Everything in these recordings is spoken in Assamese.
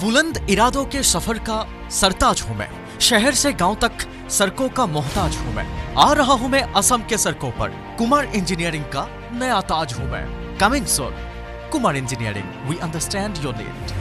बुलंद इरादों के सफ़र का सरताज हूँ मैं। शहर से गाँव तक सड़कों का मोहताज हूँ मैं। आ रहा हूँ मैं असम के सड़कों पर। कुमार इंजीनियरिंग का नया ताज हूँ मैं। Coming soon Kumar engineering we understand your need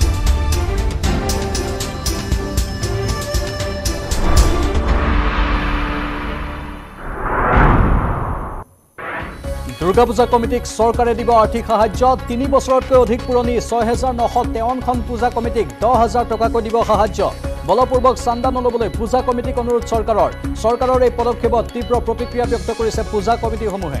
Durga Puja কমিটিক চৰকাৰে দিব আৰ্থিক সাহায্য। তিনি বছৰতকৈ অধিক পুৰণি ছয় হেজাৰ নশ তেৱন্নখন পূজা কমিটিক দহ হাজাৰ টকাকৈ দিব সাহায্য। বলপূৰ্বক চান্দা নল'বলৈ পূজা কমিটিক অনুৰোধ চৰকাৰৰ। চৰকাৰৰ এই পদক্ষেপত তীব্ৰ প্ৰতিক্ৰিয়া ব্যক্ত কৰিছে পূজা কমিটিসমূহে।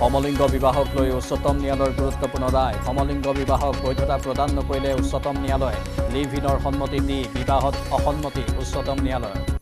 সমলিংগ বিবাহক লৈ উচ্চতম ন্যায়ালয়ৰ গুৰুত্বপূৰ্ণ ৰায়। সমলিংগ বিবাহক বৈধতা প্ৰদান নকৰিলে উচ্চতম ন্যায়ালয়ে লিভ ইনৰ সন্মতি দি বিবাহত অসন্মতি উচ্চতম ন্যায়ালয়ৰ।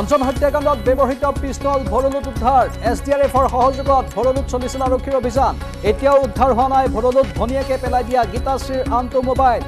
অঞ্চল হত্যাকাণ্ডত ব্যৱহৃত পিষ্টল ভৰলুত উদ্ধাৰ। এছ ডি আৰ এফৰ সহযোগত ভৰলুত চলিছিল আৰক্ষীৰ অভিযান। এতিয়াও উদ্ধাৰ হোৱা নাই। ভৰলুত ভনীয়েকে পেলাই দিয়া গীতাশ্ৰীৰ আনটো মোবাইল।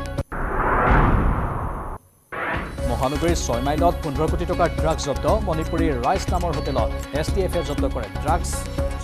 মহানগৰীৰ ছয় মাইলত পোন্ধৰ কোটি টকাৰ ড্ৰাগছ জব্দ। মণিপুৰীৰ ৰাইচ নামৰ হোটেলত এছ টি এফে জব্দ কৰে ড্ৰাগছ।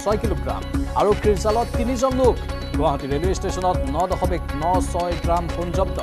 ছয় কিলোগ্ৰাম। আৰক্ষীৰ জালত তিনিজন লোক। গুৱাহাটী ৰেলৱে ষ্টেচনত ন দশমিক ন ছয় গ্ৰাম সোণ জব্দ।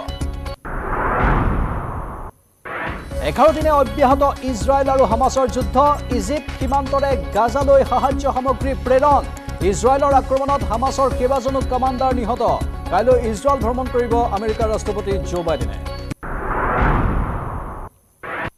এঘাৰ দিনে অব্যাহত ইজৰাইল আৰু হামাছৰ যুদ্ধ ইজিপ্ত সীমান্তৰে গাজালৈ সাহায্য সামগ্ৰী প্ৰেৰণ। ইজৰাইলৰ আক্ৰমণত হামাছৰ কেইবাজনো কামাণ্ডাৰ নিহত। কাইলৈ ইজৰাইল ভ্ৰমণ কৰিব আমেৰিকাৰ ৰাষ্ট্ৰপতি জো বাইডেনে।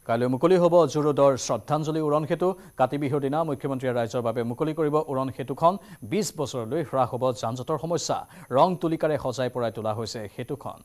কাইলৈ মুকলি হ'ব জুৰুদৰ শ্ৰদ্ধাঞ্জলি উৰণ সেতু। কাতি বিহুৰ দিনা মুখ্যমন্ত্ৰীয়ে ৰাইজৰ বাবে মুকলি কৰিব উৰণ সেতুখন। বিছ বছৰলৈ হ্ৰাস হ'ব যান জঁটৰ সমস্যা। ৰং তুলিকাৰে সজাই পৰাই তোলা হৈছে সেতুখন।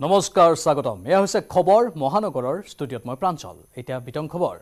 নমস্কাৰ স্বাগতম। এয়া হৈছে খবৰ মহানগৰৰ ষ্টুডিঅ'ত। মই প্ৰাঞ্চল। এতিয়া বিতং খবৰ।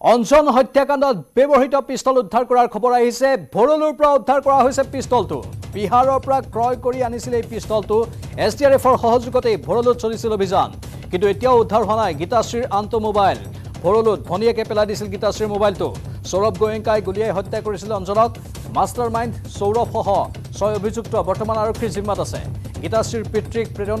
অঞ্জন হত্যাকাণ্ডত ব্যৱহৃত পিষ্টল উদ্ধাৰ কৰাৰ খবৰ আহিছে। ভৰলুৰ পৰা উদ্ধাৰ কৰা হৈছে পিষ্টলটো। বিহাৰৰ পৰা ক্ৰয় কৰি আনিছিল এই পিষ্টলটো। এছ ডি আৰ এফৰ সহযোগতেই ভৰলুত চলিছিল অভিযান। কিন্তু এতিয়াও উদ্ধাৰ হোৱা নাই। গীতাশ্ৰীৰ আনটো মোবাইল। ভৰলুত ভনীয়েকে পেলাই দিছিল গীতাশ্ৰীৰ মোবাইলটো। সৌৰভ গোৱেংকাই গুলীয়াই হত্যা কৰিছিল অঞ্জনক মাষ্টাৰ মাইণ্ড সৌৰভসহ ছয় অভিযুক্ত। বৰ্তমান আৰক্ষীৰ জিম্মাত আছে। গীতাশ্ৰীৰ পিতৃক প্ৰেৰণ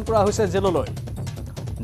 কৰা হৈছে জেললৈ।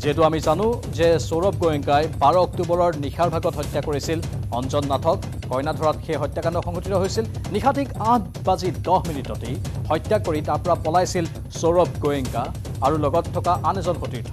যিহেতু আমি জানো যে সৌৰভ গোৱেংকাই বাৰ অক্টোবৰৰ নিশাৰ ভাগত হত্যা কৰিছিল অঞ্জন নাথক কইনাধৰাত সেই হত্যাকাণ্ড সংঘটিত হৈছিল নিশা ঠিক আঠ বাজি দহ মিনিটতেই হত্যা কৰি তাৰ পৰা পলাইছিল সৌৰভ গোৱেংকা আৰু লগত থকা আন এজন সতীৰ্থ।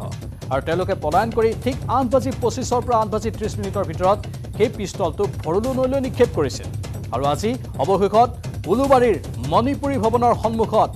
আৰু তেওঁলোকে পলায়ন কৰি ঠিক আঠ বাজি পঁচিছৰ পৰা আঠ বাজি ত্ৰিছ মিনিটৰ ভিতৰত সেই পিষ্টলটো ভৰলু নৈলৈ নিক্ষেপ কৰিছিল। আৰু আজি অৱশেষত উলুবাৰীৰ মণিপুৰী ভৱনৰ সন্মুখত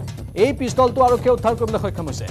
এই পিষ্টলটো আৰক্ষীয়ে উদ্ধাৰ কৰিবলৈ সক্ষম হৈছে।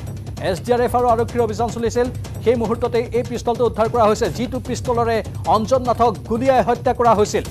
এছ ডি আৰ এফ আৰু আৰক্ষীৰ অভিযান চলিছিল। সেই মুহূৰ্ততে এই পিষ্টলটো উদ্ধাৰ কৰা হৈছে যিটো পিষ্টলৰে অঞ্জন নাথক গুলীয়াই হত্যা কৰা হৈছিল।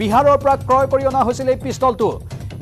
বিহাৰৰ পৰা ক্ৰয় কৰি অনা হৈছিল এই পিষ্টলটো।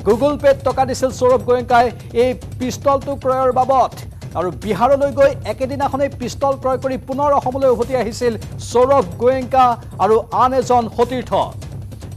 গুগল পে'ত টকা দিছিল সৌৰভ গোৱেংকাই এই পিষ্টলটো ক্ৰয়ৰ বাবদ। আৰু বিহাৰলৈ গৈ একেদিনাখনেই পিষ্টল ক্ৰয় কৰি পুনৰ অসমলৈ উভতি আহিছিল সৌৰভ গোৱেংকা আৰু আন এজন সতীৰ্থ।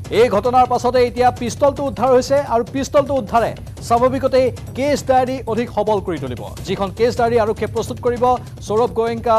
এই ঘটনাৰ পাছতে এতিয়া পিষ্টলটো উদ্ধাৰ হৈছে আৰু পিষ্টলটো উদ্ধাৰে স্বাভাৱিকতেই কেছ ডায়েৰী অধিক সবল কৰি তুলিব। যিখন কেছ ডায়েৰী আৰক্ষীয়ে প্ৰস্তুত কৰিব সৌৰভ গোৱেংকা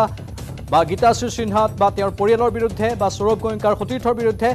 বা গীতাশ্ৰী সিনহাত বা তেওঁৰ পৰিয়ালৰ বিৰুদ্ধে বা সৌৰভ গোৱেংকাৰ সতীৰ্থৰ বিৰুদ্ধে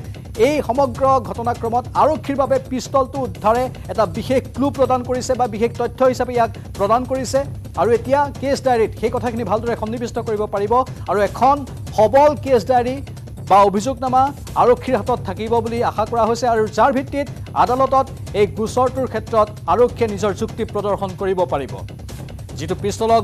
এই সমগ্ৰ ঘটনাক্ৰমত আৰক্ষীৰ বাবে পিষ্টলটো উদ্ধাৰে এটা বিশেষ ক্লু প্ৰদান কৰিছে বা বিশেষ তথ্য হিচাপে ইয়াক প্ৰদান কৰিছে। আৰু এতিয়া কেছ ডায়েৰীত সেই কথাখিনি ভালদৰে সন্নিৱিষ্ট কৰিব পাৰিব। আৰু এখন সবল কেছ ডায়েৰী বা অভিযোগনামা আৰক্ষীৰ হাতত থাকিব বুলি আশা কৰা হৈছে আৰু যাৰ ভিত্তিত আদালতত এই গোচৰটোৰ ক্ষেত্ৰত আৰক্ষীয়ে নিজৰ যুক্তি প্ৰদৰ্শন কৰিব পাৰিব। যিটো পিষ্টলক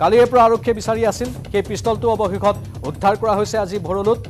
কালিৰে পৰা আৰক্ষীয়ে বিচাৰি আছিল সেই পিষ্টলটো অৱশেষত উদ্ধাৰ কৰা হৈছে আজি ভৰলুত।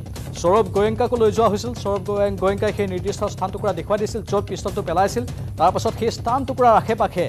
সৌৰভ গোৱেংকাকো লৈ যোৱা হৈছিল। সৌৰভ গোৱেং গোৱেংকাই সেই নিৰ্দিষ্ট স্থান টুকুৰা দেখুৱাই দিছিল য'ত পিষ্টলটো পেলাইছিল। তাৰপাছত সেই স্থান টুকুৰাৰ আশে পাশে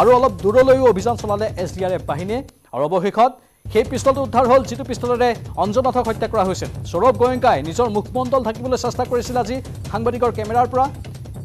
আৰু অলপ দূৰলৈও অভিযান চলালে এছ ডি আৰ এফ বাহিনীয়ে। আৰু অৱশেষত সেই পিষ্টলটো উদ্ধাৰ হ'ল যিটো পিষ্টলেৰে অঞ্জনাথক হত্যা কৰা হৈছিল। সৌৰভ গোৱেংকাই নিজৰ মুখমণ্ডল ঢাকিবলৈ চেষ্টা কৰিছিল আজি সাংবাদিকৰ কেমেৰাৰ পৰা।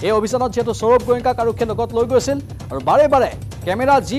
এই অভিযানত যিহেতু সৌৰভ গোৱেংকাক আৰক্ষীয়ে লগত লৈ গৈছিল আৰু বাৰে বাৰে কেমেৰা যি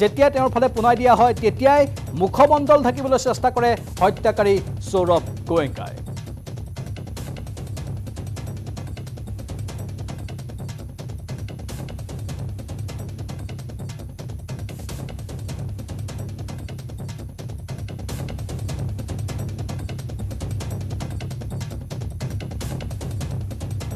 যেতিয়াই তেওঁৰ ফালে পোনাই দিয়া হয় তেতিয়াই মুখমণ্ডল ঢাকিবলৈ চেষ্টা কৰে হত্যাকাৰী সৌৰভ গোৱেংকাই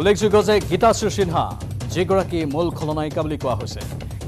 উল্লেখযোগ্য যে গীতাশ্ৰী সিনহা যিগৰাকী মূল খলনায়িকা বুলি কোৱা হৈছে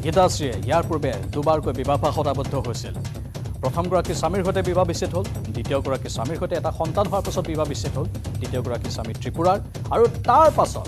গীতাশ্ৰীয়ে ইয়াৰ পূৰ্বে দুবাৰকৈ বিবাহপাশত আবদ্ধ হৈছিল। প্ৰথমগৰাকী স্বামীৰ সৈতে বিবাহ বিচ্ছেদ হ'ল দ্বিতীয়গৰাকী স্বামীৰ সৈতে এটা সন্তান হোৱাৰ পাছত বিবাহ বিচ্ছেদ হ'ল তৃতীয়গৰাকী স্বামী ত্ৰিপুৰাৰ আৰু তাৰ পাছত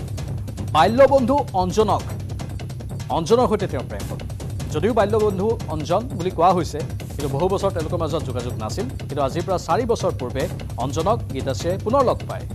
বাল্যবন্ধু অঞ্জনক অঞ্জনৰ সৈতে তেওঁৰ প্ৰেম হ'ল। যদিও বাল্যবন্ধু অঞ্জন বুলি কোৱা হৈছে কিন্তু বহু বছৰ তেওঁলোকৰ মাজত যোগাযোগ নাছিল। কিন্তু আজিৰ পৰা চাৰি বছৰ পূৰ্বে অঞ্জনক গীতাশ্ৰীয়ে পুনৰ লগ পায়।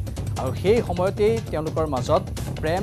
আৰু সেই সময়তেই তেওঁলোকৰ মাজত প্ৰেম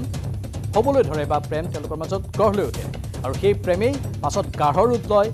হ'বলৈ ধৰে বা প্ৰেম তেওঁলোকৰ মাজত গঢ় লৈ উঠে। আৰু সেই প্ৰেমেই পাছত গাঢ় ৰূপ লয়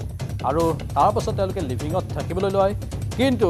আৰু তাৰ পাছত তেওঁলোকে লিভিঙত থাকিবলৈ লয়। কিন্তু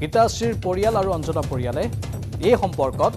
গীতাশ্ৰীৰ পৰিয়াল আৰু অঞ্জনা পৰিয়ালে এই সম্পৰ্কত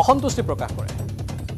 অসন্তুষ্টি প্ৰকাশ কৰে।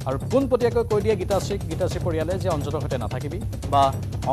আৰু পোনপটীয়াকৈ কৈ দিয়ে গীতাশ্ৰীক গীতাশ্ৰী পৰিয়ালে যে অঞ্জনৰ সৈতে নাথাকিবি বা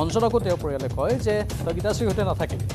অঞ্জনকো তেওঁৰ পৰিয়ালে কয় যে তই গীতাশ্ৰীৰ সৈতে নাথাকিবি।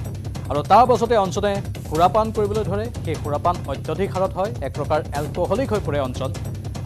আৰু তাৰ পাছতে অঞ্জনে সুৰাপান কৰিবলৈ ধৰে সেই সুৰাপান অত্যধিক হাৰত হয় এক প্ৰকাৰ এলকহলিক হৈ পৰে অঞ্জন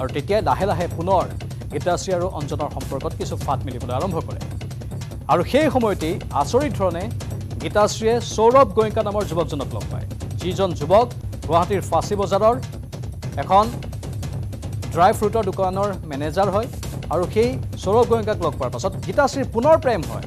আৰু তেতিয়াই লাহে লাহে পুনৰ গীতাশ্ৰী আৰু অঞ্জনৰ সম্পৰ্কত কিছু ফাট মেলিবলৈ আৰম্ভ কৰে। আৰু সেই সময়তেই আচৰিত ধৰণে গীতাশ্ৰীয়ে সৌৰভ গোৱেংকা নামৰ যুৱকজনক লগ পায়। যিজন যুৱক গুৱাহাটীৰ ফাঁচী বজাৰৰ এখন ড্ৰাই ফ্ৰুটৰ দোকানৰ মেনেজাৰ হয় আৰু সেই সৌৰভ গোৱেংকাক লগ পোৱাৰ পাছত গীতাশ্ৰীৰ পুনৰ প্ৰেম হয়।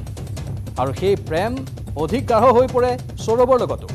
আৰু সেই প্ৰেম অধিক গাঢ় হৈ পৰে সৌৰভৰ লগতো।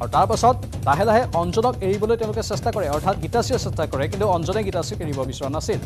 আৰু তাৰ পাছত লাহে লাহে অঞ্জনক এৰিবলৈ তেওঁলোকে চেষ্টা কৰে। অৰ্থাৎ গীতাশ্ৰীয়ে চেষ্টা কৰে কিন্তু অঞ্জনে গীতাশ্ৰীক এৰিব বিচৰা নাছিল।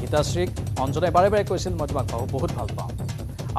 গীতাশ্ৰীক অঞ্জনে বাৰে বাৰে কৈছিল মই তোমাক বহু- বহুত ভাল পাওঁ।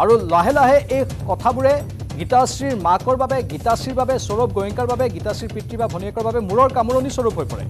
আৰু লাহে লাহে এই কথাবোৰে গীতাশ্ৰীৰ মাকৰ বাবে গীতাশ্ৰীৰ বাবে সৌৰভ গোৱেংকাৰ বাবে গীতাশ্ৰীৰ পিতৃ বা ভনীয়েকৰ বাবে মূৰৰ কামোৰণি স্বৰূপ হৈ পৰে।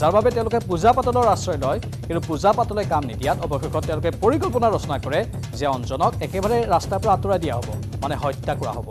যাৰ বাবে তেওঁলোকে পূজা পাতলৰ আশ্ৰয় লয় কিন্তু পূজা পাতলে কাম নিদিয়াত অৱশেষত তেওঁলোকে পৰিকল্পনা ৰচনা কৰে যে অঞ্জনক একেবাৰে ৰাস্তাৰ পৰা আঁতৰাই দিয়া হ'ব। মানে হত্যা কৰা হ'ব।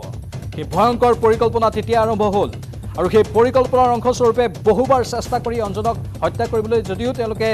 সেই ভয়ংকৰ পৰিকল্পনা তেতিয়া আৰম্ভ হ'ল আৰু সেই পৰিকল্পনাৰ অংশস্বৰূপে বহুবাৰ চেষ্টা কৰি অঞ্জনক হত্যা কৰিবলৈ যদিও তেওঁলোকে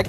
এক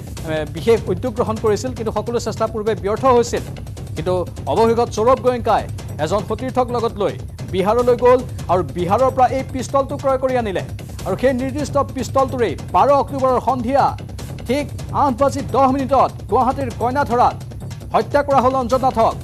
বিশেষ উদ্যোগ গ্ৰহণ কৰিছিল কিন্তু সকলো চেষ্টা পূৰ্বে ব্যৰ্থ হৈছিল। কিন্তু অৱশেষত সৌৰভ গোৱেংকাই এজন সতীৰ্থক লগত লৈ বিহাৰলৈ গ'ল আৰু বিহাৰৰ পৰা এই পিষ্টলটো ক্ৰয় কৰি আনিলে। আৰু সেই নিৰ্দিষ্ট পিষ্টলটোৰেই বাৰ অক্টোবৰৰ সন্ধিয়া ঠিক আঠ বাজি দহ মিনিটত গুৱাহাটীৰ কইনাধৰাত হত্যা কৰা হ'ল অঞ্জন নাথক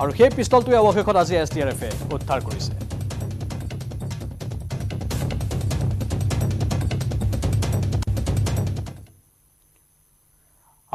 আৰু সেই পিষ্টলটোৱে অৱশেষত আজি এছ ডি আৰ এফে উদ্ধাৰ কৰিছে।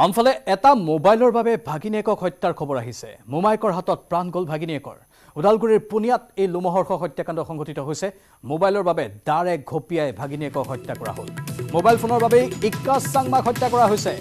আনফালে এটা মোবাইলৰ বাবে ভাগিনীয়েকক হত্যাৰ খবৰ আহিছে। মোমায়েকৰ হাতত প্ৰাণ গ'ল ভাগিনীয়েকৰ ওদালগুৰিৰ পুনিয়াত এই লোমহৰ্ষ হত্যাকাণ্ড সংঘটিত হৈছে। মোবাইলৰ বাবে দাৰে ঘপিয়াই ভাগিনীয়েকক হত্যা কৰা হ'ল। মোবাইল ফোনৰ বাবেই ইক্কাছ চাংমাক হত্যা কৰা হৈছে।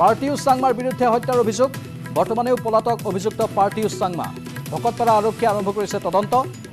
পাৰ্টিউছ চাংমাৰ বিৰুদ্ধে হত্যাৰ অভিযোগ। বৰ্তমানেও পলাতক অভিযুক্ত পাৰ্টিউছ চাংমা। ভকতপাৰা আৰক্ষীয়ে আৰম্ভ কৰিছে তদন্ত।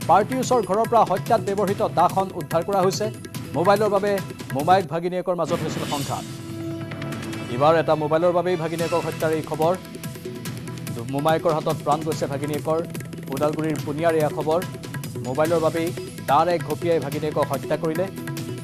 পাৰ্টিউছৰ ঘৰৰ পৰা হত্যাত ব্যৱহৃত দাখন উদ্ধাৰ কৰা হৈছে। মোবাইলৰ বাবে মোমায়েক ভাগিনীয়েকৰ মাজত হৈছিল সংঘাত। এইবাৰ এটা মোবাইলৰ বাবেই ভাগিনীয়েকক হত্যাৰ এই খবৰ। মোমায়েকৰ হাতত প্ৰাণ গৈছে ভাগিনীয়েকৰ। ওদালগুৰিৰ পুনিয়াৰ এয়া খবৰ। মোবাইলৰ বাবেই দাৰে ঘপিয়াই ভাগিনীয়েকক হত্যা কৰিলে।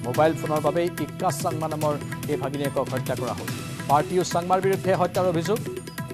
মোবাইল ফোনৰ বাবেই ইক্কাছ চাংমা নামৰ এই ভাগিনীয়েকক হত্যা কৰা হ'ল। পাৰ্টিউছ চাংমাৰ বিৰুদ্ধে হত্যাৰ অভিযোগ।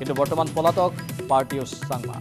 কিন্তু বৰ্তমান পলাতক পাৰ্টিউছ চাংমা।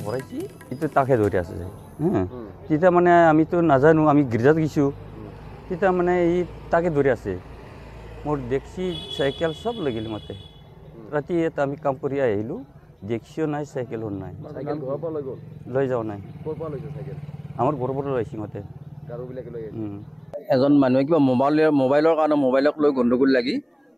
ভৰাইছি। এইটো তাকে ধৰি আছে তেতিয়া মানে আমিতো নাজানো আমি গীৰ্জাত গৈছোঁ। তেতিয়া মানে ই তাকে ধৰি আছে। মোৰ দেখছি চাইকেল চব লাগিল মতে। ৰাতি ইয়াত আমি কাম কৰি আহিলোঁ। দেখছিও নাই চাইকেলো নাই লৈ যাওঁ নাই। আমাৰ ঘৰৰ পৰা লৈছি মতে। লৈ আহিছে। এজন মানুহে কিবা মোবাইলৰ মোবাইলৰ কাৰণে মোবাইলক লৈ গণ্ডগোল লাগি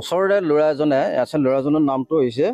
ওচৰৰে ল'ৰা এজনে আছে ল'ৰাজনৰ নামটো হৈছে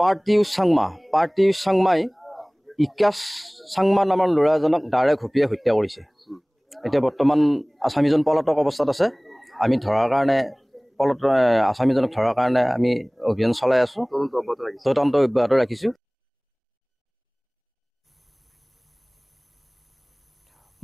পাৰ্টিউ চাংমা পাৰ্টিউ চাংমাই ইকাছ চাংমা নামৰ ল'ৰা এজনক দাৰে ঘপিয়াই হত্যা কৰিছে। এতিয়া বৰ্তমান আছামীজন পলাতক অৱস্থাত আছে। আমি ধৰাৰ কাৰণে পলত আছামীজনক ধৰাৰ কাৰণে আমি অভিযান চলাই আছোঁ। তদন্ত অব্যাহত ৰাখিছে তদন্ত অব্যাহত ৰাখিছোঁ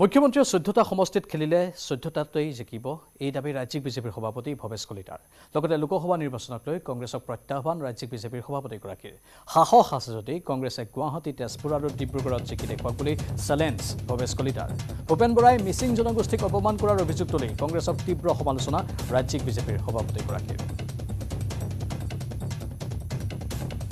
মুখ্যমন্ত্ৰীয়ে চৈধ্যটা সমষ্টিত খেলিলে চৈধ্যটাতেই জিকিব। এই দাবী ৰাজ্যিক বিজেপিৰ সভাপতি ভৱেশ কলিতাৰ। লগতে লোকসভা নিৰ্বাচনক লৈ কংগ্ৰেছক প্ৰত্যাহ্বান ৰাজ্যিক বিজেপিৰ সভাপতিগৰাকীৰ। সাহস আছে যদি কংগ্ৰেছে গুৱাহাটী তেজপুৰ আৰু ডিব্ৰুগড়ত জিকি দেখুৱাওক বুলি চেলেঞ্জ ভৱেশ কলিতাৰ। ভূপেন বৰাই মিচিং জনগোষ্ঠীক অপমান কৰাৰ অভিযোগ তুলি কংগ্ৰেছক তীব্ৰ সমালোচনা ৰাজ্যিক বিজেপিৰ সভাপতিগৰাকীৰ।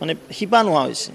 মানে শিপা নোহোৱা হৈছে।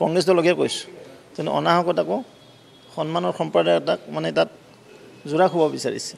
কংগ্ৰেছ দলকে কৈছোঁ। কিন্তু অনাহকত আকৌ সন্মানৰ সম্প্ৰদায় এটাক মানে তাত জোৰা খুৱাব বিচাৰিছে।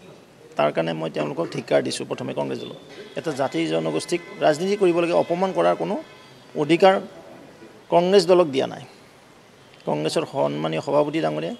তাৰ কাৰণে মই তেওঁলোকক ধিক্কাৰ দিছোঁ প্ৰথমে কংগ্ৰেছ দলক এটা জাতি জনগোষ্ঠীক ৰাজনীতি কৰিবলগীয়া অপমান কৰাৰ কোনো অধিকাৰ কংগ্ৰেছ দলক দিয়া নাই। কংগ্ৰেছৰ সন্মানীয় সভাপতি ডাঙৰীয়া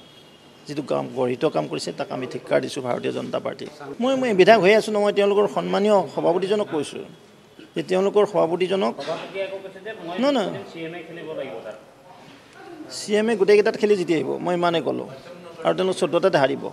যিটো কাম গঢ়িত কাম কৰিছে তাক আমি ধিক্কাৰ দিছোঁ ভাৰতীয় জনতা পাৰ্টী মই মই বিধায়ক হৈ আছোঁ ন মই তেওঁলোকৰ সন্মানীয় সভাপতিজনক কৈছোঁ। যে তেওঁলোকৰ সভাপতিজনক নহয় নহয় চি এম গোটেইকেইটাত খেলি জিতি আহিব। মই ইমানেই ক'লোঁ। আৰু তেওঁলোক চৈধ্যতাতে হাৰিব।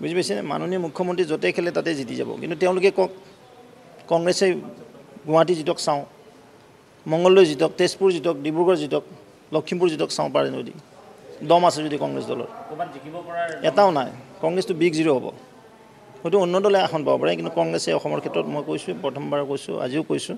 বুজি পাইছেনে? মাননীয় মুখ্যমন্ত্ৰী য'তেই খেলে তাতে জিতি যাব। কিন্তু তেওঁলোকে কওক কংগ্ৰেছে গুৱাহাটী জিতক চাওঁ মংগলদৈ জিতক তেজপুৰ জিতক ডিব্ৰুগড় জিতক লখিমপুৰ জিতক চাওঁ পাৰে নদী দম আছে যদি কংগ্ৰেছ দলৰ। এটাও নাই। কংগ্ৰেছটো বিগ জিৰ' হ'ব। হয়তো অন্য দলে আসন পাব পাৰে কিন্তু কংগ্ৰেছে অসমৰ ক্ষেত্ৰত মই কৈছোঁ প্ৰথমবাৰ কৈছোঁ আজিও কৈছোঁ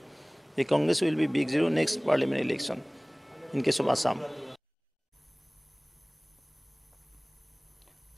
যে Congress will be big zero' next parliament election. In case of Assam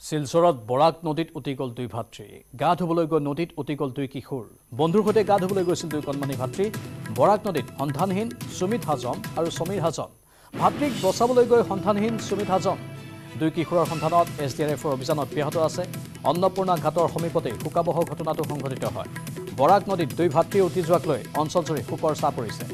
শিলচৰত বৰাক নদীত উটি গ'ল দুই ভাতৃ। গা ধুবলৈ গৈ নদীত উটি গ'ল দুই কিশোৰ। বন্ধুৰ সৈতে গা ধুবলৈ গৈছিল দুই কণমানি ভাতৃ। বৰাক নদীত সন্ধানহীন সুমিত হাজম আৰু সমীৰ হাজম। ভাতৃক বচাবলৈ গৈ সন্ধানহীন সুমিত হাজম। দুই কিশোৰৰ সন্ধানত এছ ডি আৰ এফৰ অভিযান অব্যাহত আছে। অন্নপূৰ্ণা ঘাটৰ সমীপতে শোকাবহ ঘটনাটো সংঘটিত হয়। বৰাক নদীত দুই ভাতৃ উটি যোৱাক লৈ অঞ্চলজুৰি শোকৰ চাহ পৰিছে।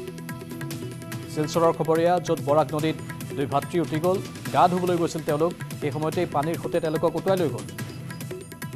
শিলচৰৰ খবৰীয়া য'ত বৰাক নদীত দুই ভাতৃ উটি গ'ল গা ধুবলৈ গৈছিল তেওঁলোক। সেই সময়তেই পানীৰ সৈতে তেওঁলোকক উটুৱাই লৈ গ'ল।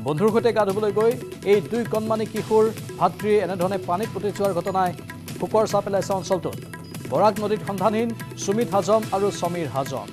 বন্ধুৰ সৈতে গা ধুবলৈ গৈ এই দুই কণমানি কিশোৰ ভাতৃয়ে এনেধৰণে পানীত উটি যোৱাৰ ঘটনাই শোকৰ চাহ পেলাইছে অঞ্চলটোত। বৰাক নদীত সন্ধানহীন সুমিত হাজম আৰু সমীৰ হাজম।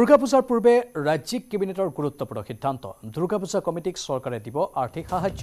দুৰ্গা পূজাৰ পূৰ্বে ৰাজ্যিক কেবিনেটৰ গুৰুত্বপূৰ্ণ সিদ্ধান্ত। দুৰ্গা পূজা কমিটিক চৰকাৰে দিব আৰ্থিক সাহায্য।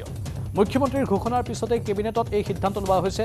মুখ্যমন্ত্ৰীৰ ঘোষণাৰ পিছতে কেবিনেটত এই সিদ্ধান্ত লোৱা হৈছে।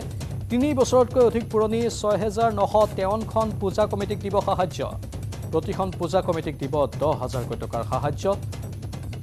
তিনি বছৰতকৈ অধিক পুৰণি ছয় হেজাৰ নশ তেৱন্নখন পূজা কমিটিক দিব সাহায্য। প্ৰতিখন পূজা কমিটিক দিব দহ হাজাৰকৈ টকাৰ সাহায্য।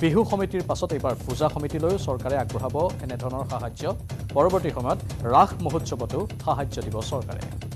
বিহু সমিতিৰ পাছত এইবাৰ পূজা সমিতিলৈও চৰকাৰে আগবঢ়াব এনেধৰণৰ সাহায্য। পৰৱৰ্তী সময়ত ৰাস মহোৎসৱতো সাহায্য দিব চৰকাৰে।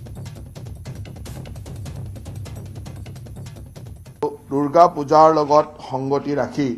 দুৰ্গা পূজাৰ লগত সংগতি ৰাখি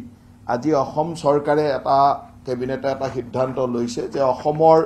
আজি অসম চৰকাৰে এটা কেবিনেটে এটা সিদ্ধান্ত লৈছে যে অসমৰ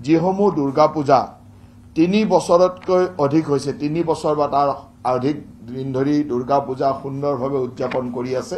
যিসমূহ দুৰ্গা পূজা তিনি বছৰতকৈ অধিক হৈছে তিনি বছৰ বা তাৰ অধিক দিন ধৰি দুৰ্গা পূজা সুন্দৰভাৱে উদযাপন কৰি আছে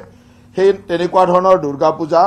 সেই তেনেকুৱা ধৰণৰ দুৰ্গা পূজা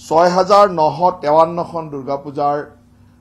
ছয় হাজাৰ নশ তেৱন্নখন দুৰ্গা পূজাৰ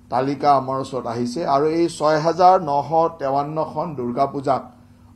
তালিকা আমাৰ ওচৰত আহিছে আৰু এই ছয় হাজাৰ নশ তেৱন্নখন দুৰ্গা পূজাক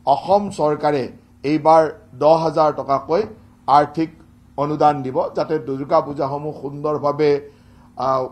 অসম চৰকাৰে এইবাৰ দহ হাজাৰ টকাকৈ আৰ্থিক অনুদান দিব যাতে দুৰ্গা পূজাসমূহ সুন্দৰভাৱে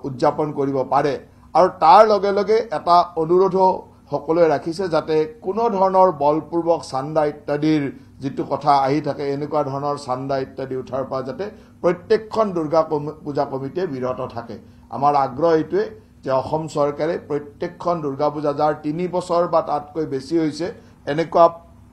উদযাপন কৰিব পাৰে। আৰু তাৰ লগে লগে এটা অনুৰোধো সকলোৱে ৰাখিছে যাতে কোনো ধৰণৰ বলপূৰ্বক চান্দা ইত্যাদিৰ যিটো কথা আহি থাকে এনেকুৱা ধৰণৰ চান্দা ইত্যাদি উঠাৰ পৰা যাতে প্ৰত্যেকখন দুৰ্গা পূজা কমিটিয়ে বিৰত থাকে। আমাৰ আগ্ৰহ এইটোৱে যে অসম চৰকাৰে প্ৰত্যেকখন দুৰ্গা পূজা যাৰ তিনি বছৰ বা তাতকৈ বেছি হৈছে এনেকুৱা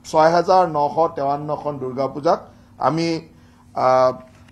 ছয় হাজাৰ নশ তেৱন্নখন দুৰ্গা পূজাক আমি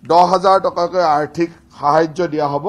দহ হাজাৰ টকাকৈ আৰ্থিক সাহাৰ্য দিয়া হ'ব।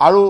আৰু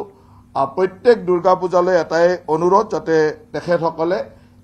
প্ৰত্যেক দুৰ্গা পূজালৈ এটাই অনুৰোধ যাতে তেখেতসকলে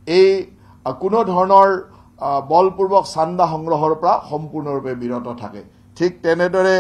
এই কোনো ধৰণৰ বলপূৰ্বক চান্দা সংগ্ৰহৰ পৰা সম্পূৰ্ণৰূপে বিৰত থাকে। ঠিক তেনেদৰে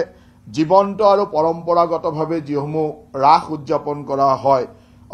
জীৱন্ত আৰু পৰম্পৰাগতভাৱে যিসমূহ ৰাস উদযাপন কৰা হয়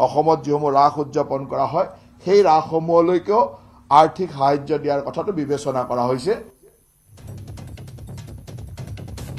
অসমত যিসমূহ ৰাস উদযাপন কৰা হয় সেই ৰাসসমূহলৈকেও আৰ্থিক সাহাৰ্য দিয়াৰ কথাটো বিবেচনা কৰা হৈছে।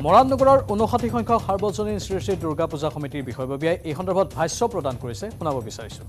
মৰাণ নগৰৰ ঊনষাঠি সংখ্যক সাৰ্বজনীন শ্ৰী শ্ৰী দুৰ্গা পূজা সমিতিৰ বিষয়ববীয়াই এই সন্দৰ্ভত ভাষ্য প্ৰদান কৰিছে শুনাব বিচাৰিছোঁ।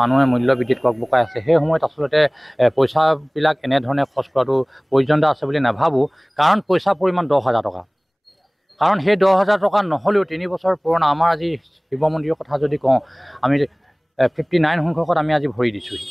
মানুহে মূল্য বৃদ্ধিত ককবকাই আছে। সেই সময়ত আচলতে পইচাবিলাক এনেধৰণে খৰচ কৰাটো প্ৰয়োজনীয়তা আছে বুলি নাভাবোঁ। কাৰণ পইচাৰ পৰিমাণ দহ হাজাৰ টকা। কাৰণ সেই দহ হাজাৰ টকা নহ'লেও তিনি বছৰ পুৰণা আমাৰ আজি শিৱ মন্দিৰৰ কথা যদি কওঁ আমি ফিফটি নাইন সংখ্যকত আমি আজি ভৰি দিছোঁহি।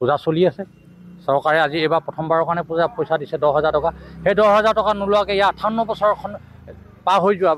পূজা চলি আছে। চৰকাৰে আজি এইবাৰ প্ৰথমবাৰৰ কাৰণে পূজা পইচা দিছে দহ হাজাৰ টকা। সেই দহ হাজাৰ টকা নোলোৱাকৈ ইয়াৰ আঠাৱন্ন বছৰখন পাৰ হৈ যোৱা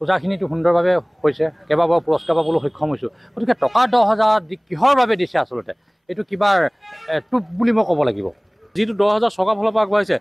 পূজাখিনিতো সুন্দৰভাৱে হৈছে। কেইবাবাৰো পুৰস্কাৰ পাবলৈ সক্ষম হৈছোঁ। গতিকে টকা দহ হাজাৰ দি কিহৰ বাবে দিছে আচলতে? এইটো কিবা টোপ বুলি মই ক'ব লাগিব। যিটো দহ হাজাৰ চৰকাৰ ফালৰ পৰা আগবঢ়াইছে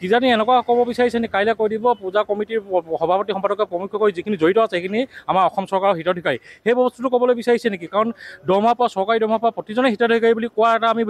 কিজানি এনেকুৱা ক'ব বিচাৰিছে নি? কাইলৈ কৈ দিব পূজা কমিটিৰ সভাপতি সম্পাদকে প্ৰমুখ্য কৰি যিখিনি জড়িত আছে সেইখিনি আমাৰ অসম চৰকাৰৰ হিতাধিকাৰী। সেই বস্তুটো ক'বলৈ বিচাৰিছে নেকি? কাৰণ দৰমহা পোৱা চৰকাৰী দৰমহা পোৱা প্ৰতিজনে হিতাধিকাৰী বুলি কোৱা এটা আমি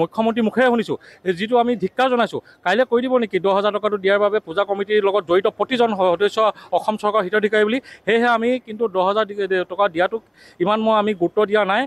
মুখ্যমন্ত্ৰীৰ মুখেৰে শুনিছোঁ যিটো আমি ধিক্কাৰ জনাইছোঁ। কাইলৈ কৈ দিব নেকি? দহ হাজাৰ টকাটো দিয়াৰ বাবে পূজা কমিটিৰ লগত জড়িত প্ৰতিজন সদস্য অসম চৰকাৰৰ হিতাধিকাৰী বুলি। সেয়েহে আমি কিন্তু দহ হাজাৰ টকা দিয়াটোক ইমান মই আমি গুৰুত্ব দিয়া নাই।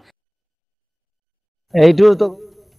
এইটোতো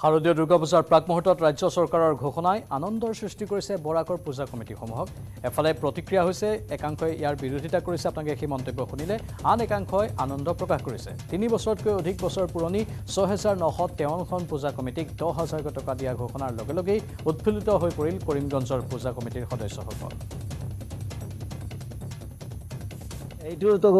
শাৰদীয় দুৰ্গা পূজাৰ প্ৰাক মুহূৰ্তত ৰাজ্য চৰকাৰৰ ঘোষণাই আনন্দৰ সৃষ্টি কৰিছে বৰাকৰ পূজা কমিটিসমূহক। এফালে প্ৰতিক্ৰিয়া হৈছে একাংশই ইয়াৰ বিৰোধিতা কৰিছে। আপোনালোকে সেই মন্তব্য শুনিলে আন একাংশই আনন্দ প্ৰকাশ কৰিছে। তিনি বছৰতকৈ অধিক বছৰ পুৰণি ছহেজাৰ নশ তেৱন্নখন পূজা কমিটিক দহ হাজাৰকৈ টকা দিয়া ঘোষণাৰ লগে লগেই উৎফুল্লিত হৈ পৰিল কৰিমগঞ্জৰ পূজা কমিটিৰ সদস্যসকল।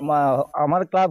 আমা- আমাৰ ক্লাব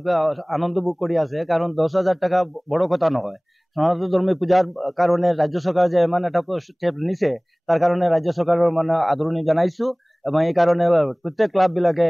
আনন্দ বুক কৰি আছে কাৰণ দহ হাজাৰ টকা বড় কথা নহয়। সনাতন ধৰ্মী পূজাৰ কাৰণে ৰাজ্য চৰকাৰে যে ইমান এটা ষ্টেপ নিছে তাৰ কাৰণে ৰাজ্য চৰকাৰৰ মানে আদৰণি জনাইছো এবং এই কাৰণে প্ৰত্যেক ক্লাববিলাকে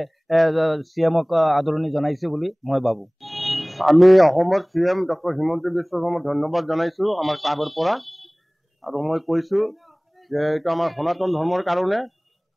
চি এমক আদৰণি জনাইছে বুলি মই ভাবোঁ। আমি অসমৰ C M doctor Himanta Biswa শৰ্মাক ধন্যবাদ জনাইছো আমাৰ ক্লাবৰ পৰা। আৰু মই কৈছো যে এইটো আমাৰ সনাতন ধৰ্মৰ কাৰণে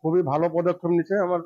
খুবই ভালো পদক্ষেপ নিছে আমার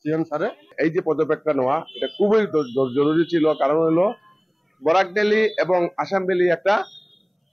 সিএম স্যারে এই যে পদক্ষেপটা নেওয়া এটা খুবই জরুরি ছিল। কারণ হলো বরাক ভ্যালি এবং আসাম ভ্যালি একটা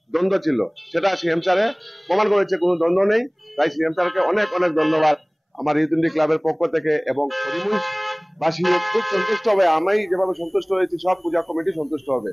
দ্বন্দ্ব ছিল। সেটা সিএম স্যারে প্রমাণ করেছে, কোনো দ্বন্দ্ব নেই। তাই সিএম স্যারকে অনেক অনেক ধন্যবাদ। আমার ইউতুন্ডি ক্লাবের পক্ষ থেকে এবং হরিমুন্সবাসী খুব সন্তুষ্ট হবে। আমি যেভাবে সন্তুষ্ট হয়েছি, সব পূজা কমিটি সন্তুষ্ট হবে।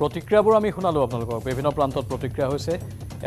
প্ৰতিক্ৰিয়াবোৰ আমি শুনালোঁ আপোনালোকক। বিভিন্ন প্ৰান্তত প্ৰতিক্ৰিয়া হৈছে।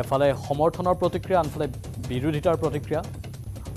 এফালে সমৰ্থনৰ প্ৰতিক্ৰিয়া, আনফালে বিৰোধিতাৰ প্ৰতিক্ৰিয়া।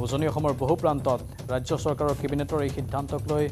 উজনি অসমৰ বহু প্ৰান্তত ৰাজ্য চৰকাৰৰ কেবিনেটৰ এই সিদ্ধান্তক লৈ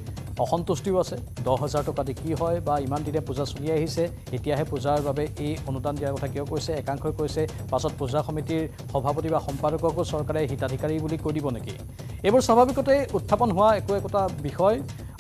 অসন্তুষ্টিও আছে। দহ হাজাৰ টকা দি কি হয় বা ইমান দিনে পূজা চলি আহিছে এতিয়াহে পূজাৰ বাবে এই অনুদান দিয়াৰ কথা কিয় কৈছে একাংশই কৈছে পাছত পূজা সমিতিৰ সভাপতি বা সম্পাদককো চৰকাৰে হিতাধিকাৰী বুলি কৈ দিব নেকি? এইবোৰ স্বাভাৱিকতে উত্থাপন হোৱা একো একোটা বিষয়।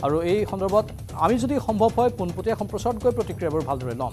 আৰু এই সন্দৰ্ভত আমি যদি সম্ভৱ হয় পোনপটীয়া সম্প্ৰচাৰত গৈ প্ৰতিক্ৰিয়াবোৰ ভালদৰে ল'ম।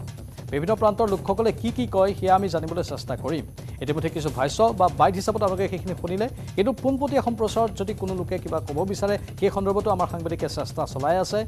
বিভিন্ন প্ৰান্তৰ লোকসকলে কি কি কয় সেয়া আমি জানিবলৈ চেষ্টা কৰিম। ইতিমধ্যে কিছু ভাষ্য বা বাইট হিচাপত আপোনালোকে সেইখিনি শুনিলে। কিন্তু পোনপটীয়া সম্প্ৰচাৰত যদি কোনো লোকে কিবা ক'ব বিচাৰে সেই সন্দৰ্ভতো আমাৰ সাংবাদিকে চেষ্টা চলাই আছে।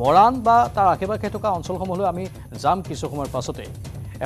মৰাণ বা তাৰ আশে পাশে থকা অঞ্চলসমূহলৈ আমি যাম কিছু সময়ৰ পাছতেই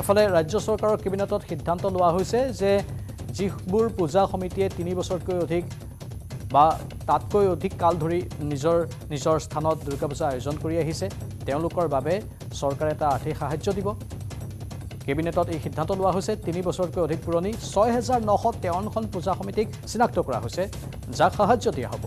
এফালে ৰাজ্য চৰকাৰৰ কেবিনেটত সিদ্ধান্ত লোৱা হৈছে যে যিবোৰ পূজা সমিতিয়ে তিনি বছৰতকৈ অধিক বা তাতকৈ অধিক কাল ধৰি নিজৰ নিজৰ স্থানত দুৰ্গা পূজা আয়োজন কৰি আহিছে তেওঁলোকৰ বাবে চৰকাৰে এটা আৰ্থিক সাহায্য দিব। কেবিনেটত এই সিদ্ধান্ত লোৱা হৈছে। তিনি বছৰতকৈ অধিক পুৰণি ছয় হেজাৰ নশ তেৱন্নখন পূজা সমিতিক চিনাক্ত কৰা হৈছে। যাক সাহায্য দিয়া হ'ব।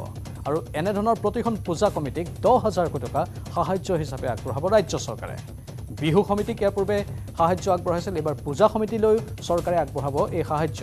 আৰু এনেধৰণৰ প্ৰতিখন পূজা কমিটিক দহ হাজাৰকৈ টকা সাহায্য হিচাপে আগবঢ়াব ৰাজ্য চৰকাৰে। বিহু সমিতিক ইয়াৰ পূৰ্বে সাহায্য আগবঢ়াইছিল। এইবাৰ পূজা সমিতিলৈও চৰকাৰে আগবঢ়াব এই সাহায্য।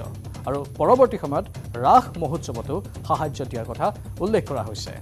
আৰু পৰৱৰ্তী সময়ত ৰাস মহোৎসৱতো সাহায্য দিয়াৰ কথা উল্লেখ কৰা হৈছে।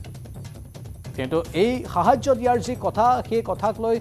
কিন্তু এই সাহায্য দিয়াৰ যি কথা সেই কথাক লৈ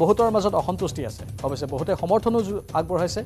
বহুতৰ মাজত অসন্তুষ্টি আছে। অৱশ্যে বহুতে সমৰ্থনো আগবঢ়াইছে।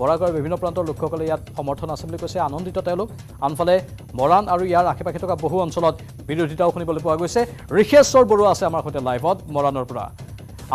বৰাগৰ বিভিন্ন প্ৰান্তৰ লোকসকলে ইয়াত সমৰ্থন আছে বুলি কৈছে। আনন্দিত তেওঁলোক। আনফালে মৰাণ আৰু ইয়াৰ আশে পাশে থকা বহু অঞ্চলত বিৰোধিতাও শুনিবলৈ পোৱা গৈছে। ঋষেশ্বৰ বৰুৱা আছে আমাৰ সৈতে লাইভত মৰাণৰ পৰা।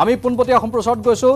আমি পোনপটীয়া সম্প্ৰচাৰত গৈছোঁ।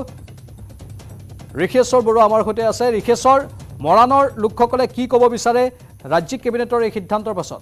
ঋষেশ্বৰ বৰুৱা আমাৰ সৈতে আছে। ঋষেশ্বৰ মৰাণৰ লোকসকলে কি ক'ব বিচাৰে? ৰাজ্যিক কেবিনেটৰ এই সিদ্ধান্তৰ পাছত।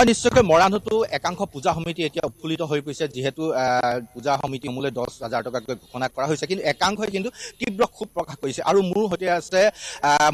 হয় নিশ্চয়কৈ। মৰাণতো একাংশ পূজা সমিতি এতিয়া উৎফুল্লিত হৈ পৰিছে যিহেতু পূজা সমিতিসমূহলৈ দহ হাজাৰ টকাকৈ ঘোষণা কৰা হৈছে। কিন্তু একাংশই কিন্তু তীব্ৰ ক্ষোভ প্ৰকাশ কৰিছে। আৰু মোৰ সৈতে আছে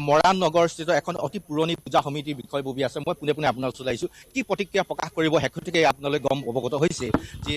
মৰাণ নগৰস্থিত এখন অতি পুৰণি পূজা সমিতিৰ বিষয়ববী আছে। মই পোনে পোনে আপোনাৰ ওচৰলৈ আহিছোঁ। কি প্ৰতিক্ৰিয়া প্ৰকাশ কৰিব শেহতীয়াকৈ আপোনালোক গম অৱগত হৈছে যি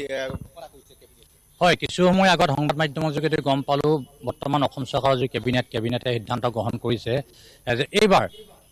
হয় কিছু সময় আগত সংবাদ মাধ্যমৰ যোগেদি গম পালোঁ বৰ্তমান অসম চৰকাৰৰ যি কেবিনেট কেবিনেটে সিদ্ধান্ত গ্ৰহণ কৰিছে যে এইবাৰ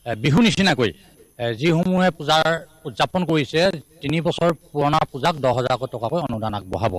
বিহু নিচিনাকৈ যিসমূহে পূজাৰ উদযাপন কৰিছে তিনি বছৰ পুৰণা পূজাক দহ হাজাৰকৈ টকাকৈ অনুদান আগবঢ়াব।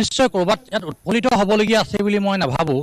নিশ্চয় ক'ৰবাত ইয়াত উৎফুল্লিত হ'বলগীয়া আছে বুলি মই নাভাবোঁ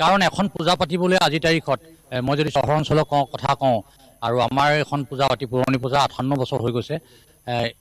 কাৰণ এখন পূজা পাতিবলৈ আজিৰ তাৰিখত মই যদি চহৰ অঞ্চলৰ কওঁ কথা কওঁ আৰু আমাৰ এখন পূজা অতি পুৰণি পূজা আঠাৱন্ন বছৰ হৈ গৈছে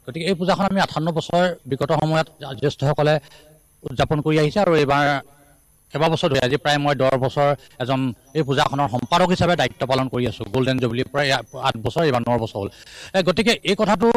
গতিকে এই পূজাখন আমি আঠাৱন্ন বছৰ বিগত সময়ত জ্যেষ্ঠসকলে উদযাপন কৰি আহিছে আৰু এইবাৰ কেইবাবছৰ ধৰি আজি প্ৰায় মই দহ বছৰ এজন এই পূজাখনৰ সম্পাদক হিচাপে দায়িত্ব পালন কৰি আছোঁ গল্ডেন জুবলিৰ প্ৰায় আঠ বছৰ এইবাৰ ন বছৰ হ'ল। গতিকে এই কথাটো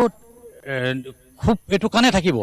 খুব এইটো কাৰণে থাকিব।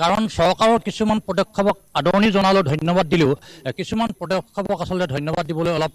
কাৰণ চৰকাৰৰ কিছুমান পদক্ষেপক আদৰণি জনালেও ধন্যবাদ দিলেও কিছুমান পদক্ষেপক আচলতে ধন্যবাদ দিবলৈ অলপ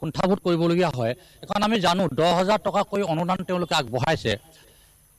কুণ্ঠাবোধ কৰিবলগীয়া হয়। কাৰণ আমি জানো দহ হাজাৰ টকাকৈ অনুদান তেওঁলোকে আগবঢ়াইছে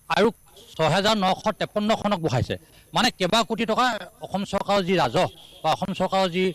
আৰু ছহেজাৰ নশ তেপন্নখনক বঢ়াইছে। মানে কেইবা কোটি টকা অসম চৰকাৰৰ যি ৰাজহ বা অসম চৰকাৰৰ যি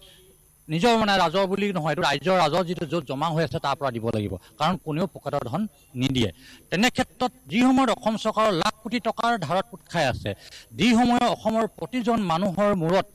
নিজৰ মানে ৰাজহ বুলি নহয় এইটো ৰাজ্যৰ ৰাজহ যিটো য'ত জমা হৈ আছে তাৰ পৰা দিব লাগিব। কাৰণ কোনেও পকেটৰ ধন নিদিয়ে। তেনে ক্ষেত্ৰত যি সময়ত অসম চৰকাৰৰ লাখ কোটি টকাৰ ধাৰত পোট খাই আছে যি সময়ত অসমৰ প্ৰতিজন মানুহৰ মূৰত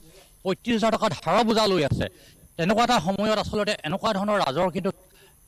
পঁয়ত্ৰিছ হাজাৰ টকা ধাৰৰ বোজা লৈ আছে তেনেকুৱা এটা সময়ত আচলতে এনেকুৱা ধৰণৰ ৰাজৰ কিন্তু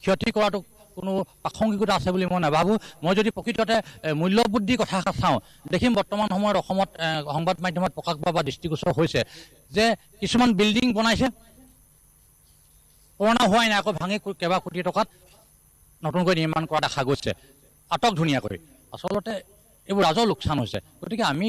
ক্ষতি কৰাটো কোনো প্ৰাসংগিকতা আছে বুলি মই নাভাবোঁ। মই যদি প্ৰকৃততে মূল্যবুদ্ধিৰ কথা চাওঁ দেখিম বৰ্তমান সময়ত অসমত সংবাদ মাধ্যমত প্ৰকাশ পোৱা বা দৃষ্টিগোচৰ হৈছে যে কিছুমান বিল্ডিং বনাইছে পুৰণা হোৱাই নাই আকৌ ভাঙি কেইবা কোটি টকাত নতুনকৈ নিৰ্মাণ কৰা দেখা গৈছে। আটক ধুনীয়াকৈ। আচলতে এইবোৰ ৰাজৰ লোকচান হৈছে। গতিকে আমি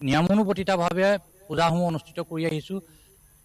নিয়মানুবৰ্তিতাভাৱে পূজাসমূহ অনুষ্ঠিত কৰি আহিছোঁ।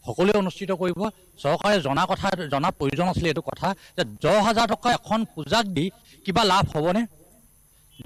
সকলোৱে অনুষ্ঠিত কৰিব। চৰকাৰে জনা কথা জনা প্ৰয়োজন আছিলে এইটো কথা যে দহ হাজাৰ টকা এখন পূজাক দি কিবা লাভ হ'বনে?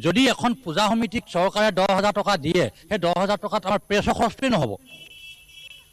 যদি এখন পূজা সমিতিক চৰকাৰে দহ হাজাৰ টকা দিয়ে সেই দহ হাজাৰ টকাত আমাৰ প্ৰেছৰ খৰচটোৱেই নহ'ব।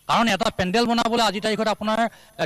কাৰণ এটা পেণ্ডেল বনাবলৈ আজিৰ তাৰিখত আপোনাৰ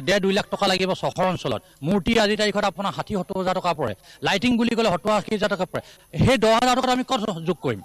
ডেৰ দুই লাখ টকা লাগিব চহৰ অঞ্চলত। মূৰ্তি আজিৰ তাৰিখত আপোনাৰ ষাঠি সত্তৰ হাজাৰ টকা পৰে। লাইটিং বুলি ক'লে সত্তৰ আশী হাজাৰ টকা পৰে। সেই দহ হাজাৰ টকাত আমি ক'ত যোগ কৰিম?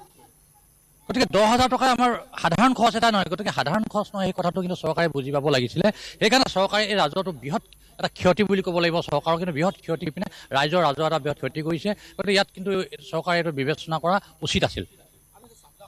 গতিকে দহ হাজাৰ টকা আমাৰ সাধাৰণ খৰচ এটা নহয় গতিকে সাধাৰণ খৰচ নহয় সেই কথাটো কিন্তু চৰকাৰে বুজি পাব লাগিছিলে। সেইকাৰণে চৰকাৰে এই ৰাজহটো বৃহৎ এটা ক্ষতি বুলি ক'ব লাগিব চৰকাৰৰ কিন্তু বৃহৎ ক্ষতি পিনে ৰাইজৰ ৰাজহ এটা বৃহৎ ক্ষতি কৰিছে। গতিকে ইয়াত কিন্তু চৰকাৰে এইটো বিবেচনা কৰা উচিত আছিল।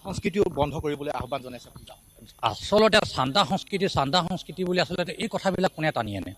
সংস্কৃতিও বন্ধ কৰিবলৈ আহ্বান জনাইছে আচলতে চান্দা সংস্কৃতি চান্দা সংস্কৃতি বুলি আচলতে এই কথাবিলাক কোনে টানি আনে?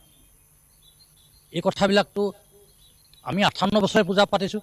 এই কথাবিলাকতো আমি আঠাৱন্ন বছৰে পূজা পাতিছোঁ।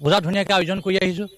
পূজা ধুনীয়াকৈ আয়োজন কৰি আহিছোঁ।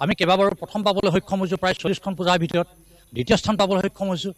আমি কেইবাবাৰো প্ৰথম পাবলৈ সক্ষম হৈছোঁ প্ৰায় চল্লিছখন পূজাৰ ভিতৰত। দ্বিতীয় স্থান পাবলৈ সক্ষম হৈছোঁ।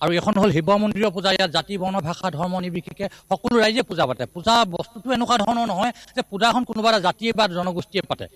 আৰু এখন হ'ল শিৱ মন্দিৰৰ পূজা ইয়াত জাতি বৰ্ণ ভাষা ধৰ্ম নিৰ্বিশেষে সকলো ৰাইজে পূজা পাতে। পূজা বস্তুটো এনেকুৱা ধৰণৰ নহয় যে পূজাখন কোনোবা এটা জাতিয়ে বা জনগোষ্ঠীয়ে পাতে।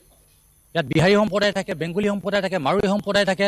ইয়াত বিহাৰী সম্প্ৰদায় থাকে বেংগলী সম্প্ৰদায় থাকে মাৰুৱাৰী সম্প্ৰদায় থাকে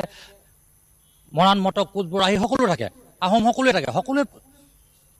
মৰাণ মটক কোচ বৰাহী সকলো থাকে আহোম সকলোৱে থাকে সকলোৱে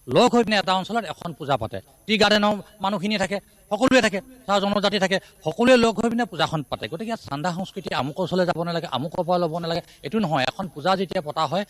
লগ হৈ পিনে এটা অঞ্চলত এখন পূজা পাতে। টি গাৰ্ডেনৰ মানুহখিনি থাকে সকলোৱে থাকে তাৰ জনজাতি থাকে সকলোৱে লগ হৈ পিনে পূজাখন পাতে। গতিকে ইয়াত চান্দা সংস্কৃতি আমুকৰ ওচৰলৈ যাব নালাগে আমুকৰ পৰা ল'ব নালাগে এইটো নহয় এখন পূজা যেতিয়া পতা হয়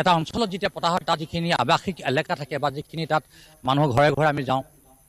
এটা অঞ্চলত যেতিয়া পতা হয় তাত যিখিনি আৱাসিক এলেকা থাকে বা যিখিনি তাত মানুহৰ ঘৰে ঘৰে আমি যাওঁ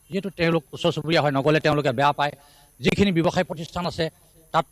যিহেতু তেওঁলোক ওচৰ চুবুৰীয়া হয় নগ'লে তেওঁলোকে বেয়া পায়। যিখিনি ব্যৱসায় প্ৰতিষ্ঠান আছে তাত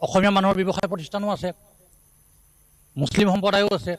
অসমীয়া মানুহৰ ব্যৱসায় প্ৰতিষ্ঠানো আছে মুছলিম সম্প্ৰদায়ো আছে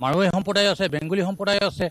মাৰোৱাৰী সম্প্ৰদায়ো আছে বেংগলী সম্প্ৰদায়ো আছে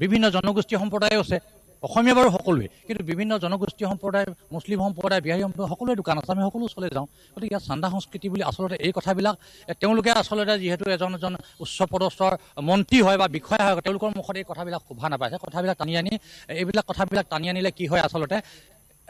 বিভিন্ন জনগোষ্ঠী সম্প্ৰদায়ো আছে অসমীয়া বাৰু সকলোৱে কিন্তু বিভিন্ন জনগোষ্ঠী সম্প্ৰদায় মুছলিম সম্প্ৰদায় বিহাৰী সম্প্ৰদায় সকলোৱে দোকান আছে আমি সকলো ওচৰলৈ যাওঁ। গতিকে ইয়াত চান্দা সংস্কৃতি বুলি আচলতে এই কথাবিলাক তেওঁলোকে আচলতে যিহেতু এজন এজন উচ্চ পদস্থৰ মন্ত্ৰী হয় বা বিষয়া হয় তেওঁলোকৰ মুখত এই কথাবিলাক শোভা নাপায়। সেই কথাবিলাক টানি আনি এইবিলাক কথাবিলাক টানি আনিলে কি হয় আচলতে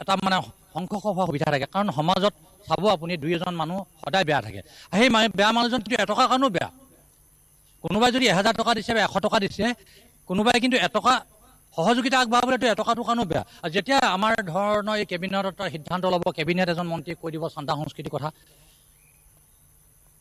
এটা মানে সংঘৰ্ষ হোৱাৰ সুবিধা থাকে। কাৰণ সমাজত চাব আপুনি দুই এজন মানুহ সদায় বেয়া থাকে। সেই বেয়া মানুহজন কিন্তু এটকাৰ কাৰণেও বেয়া। কোনোবাই যদি এহেজাৰ টকা দিছে বা এশ টকা দিছে কোনোবাই কিন্তু এটকা সহযোগিতা আগবঢ়াবলৈতো এটকাটোৰ কাৰণেও বেয়া। আৰু যেতিয়া আমাৰ ধৰণৰ এই কেবিনেটত সিদ্ধান্ত ল'ব কেবিনেট এজন মন্ত্ৰীয়ে কৈ দিব চান্দা সংস্কৃতিৰ কথা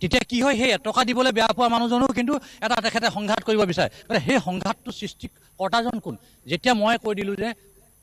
তেতিয়া কি হয় সেই এটকা দিবলৈ বেয়া পোৱা মানুহজনেও কিন্তু এটা তেখেতে সংঘাত কৰিব বিচাৰে। গতিকে সেই সংঘাতটো সৃষ্টিকৰ্তাজন কোন? যেতিয়া মই কৈ দিলোঁ যে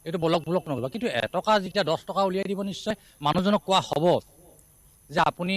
এইটো বলক বলক নগ'ল কিন্তু এটকা যেতিয়া দহ টকা উলিয়াই দিব নিশ্চয় মানুহজনক কোৱা হ'ব যে আপুনি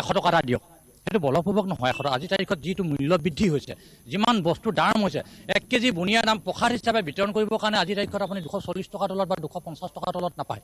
এশ টকা এটা দিয়ক। সেইটো বলপূৰ্বক নহয় এশ টকা। আজিৰ তাৰিখত যিটো মূল্য বৃদ্ধি হৈছে যিমান বস্তুৰ দাম হৈছে এক কেজি বুনিয়া দাম প্ৰসাদ হিচাপে বিতৰণ কৰিবৰ কাৰণে আজিৰ তাৰিখত আপুনি দুশ চল্লিছ টকাৰ তলত বা দুশ পঞ্চাছ টকাৰ তলত নাপায়।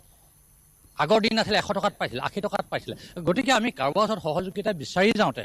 আগৰ দিন আছিলে এশ টকাত পাইছিলে আশী টকাত পাইছিলে। গতিকে আমি কাৰোবাৰ ওচৰত সহযোগিতা বিচাৰি যাওঁতে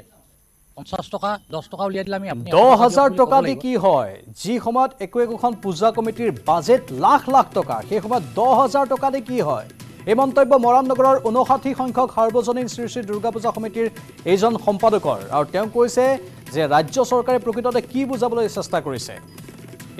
পঞ্চাছ টকা দহ টকা উলিয়াই দিলে আমি দহ হাজাৰ দিয়ক বুলি টকা ক'ব দি লাগিব। কি হয়? যি সময়ত একো একোখন পূজা কমিটিৰ বাজেট লাখ লাখ টকা সেই সময়ত দহ হাজাৰ টকা দি কি হয়? এই মন্তব্য মৰাণ নগৰৰ ঊনষাঠি সংখ্যক সাৰ্বজনীন শ্ৰী শ্ৰী দুৰ্গা পূজা সমিতিৰ এইজন সম্পাদকৰ আৰু তেওঁ কৈছে যে ৰাজ্য চৰকাৰে প্ৰকৃততে কি বুজাবলৈ চেষ্টা কৰিছে।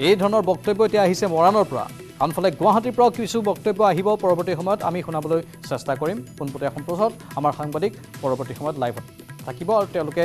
এই ধৰণৰ বক্তব্য এতিয়া আহিছে মৰাণৰ পৰা। আনফালে গুৱাহাটীৰ পৰাও কিছু বক্তব্য আহিব পৰৱৰ্তী সময়ত আমি শুনাবলৈ চেষ্টা কৰিম। পোনপটীয়া সম্প্ৰচাৰত আমাৰ সাংবাদিক পৰৱৰ্তী সময়ত লাইভত থাকিব আৰু তেওঁলোকে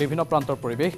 বিভিন্ন প্ৰান্তৰ পৰিৱেশ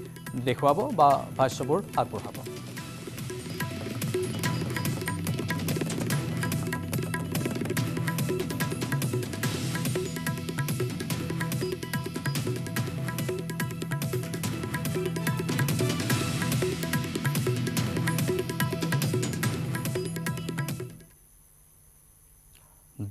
দেখুৱাব বা ভাষ্যবোৰ আগবঢ়াব।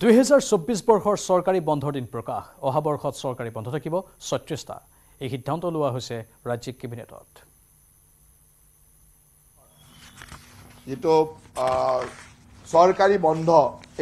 দুহেজাৰ চৌব্বিছ বৰ্ষৰ চৰকাৰী বন্ধৰ দিন প্ৰকাশ। অহা বৰ্ষত চৰকাৰী বন্ধ থাকিব ছয়ত্ৰিছটা এই সিদ্ধান্ত লোৱা হৈছে ৰাজ্যিক কেবিনেটত। যিটো চৰকাৰী বন্ধ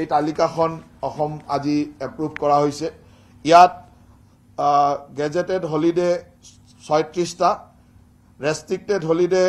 এই তালিকাখন অসম আজি এপ্ৰুভ কৰা হৈছে। ইয়াত গেজেটেড হলিডে ছয়ত্ৰিছটা ৰেষ্ট্ৰিক্টেড হলিডে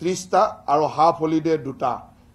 ত্ৰিছটা আৰু হাফ হলিডে দুটা।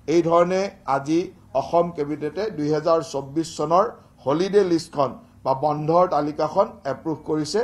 এই ধৰণে আজি অসম কেবিনেটে দুহেজাৰ চৌব্বিছ চনৰ হলিডে লিষ্টখন বা বন্ধৰ তালিকাখন এপ্ৰুভ কৰিছে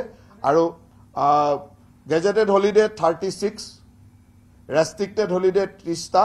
আৰু gazetted holiday thirty six restricted holiday ত্ৰিছটা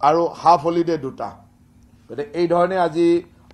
আৰু হাফ হলিডে দুটা। গতিকে এই ধৰণে আজি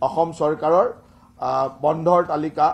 অসম চৰকাৰৰ বন্ধৰ তালিকা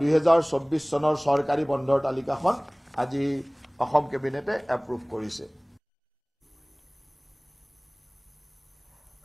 দুহেজাৰ চৌব্বিছ চনৰ চৰকাৰী বন্ধৰ তালিকাখন আজি অসম কেবিনেটে এপ্ৰুভ কৰিছে।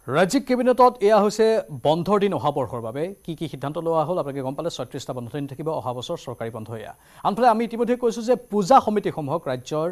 ৰাজ্যিক কেবিনেটত এয়া হৈছে বন্ধৰ দিন অহা বৰ্ষৰ বাবে। কি কি সিদ্ধান্ত লোৱা হ'ল আপোনালোকে গম পালে ছয়ত্ৰিছটা বন্ধ দিন থাকিব অহা বছৰ চৰকাৰী বন্ধ এয়া। আনফালে আমি ইতিমধ্যে কৈছোঁ যে পূজা সমিতিসমূহক ৰাজ্যৰ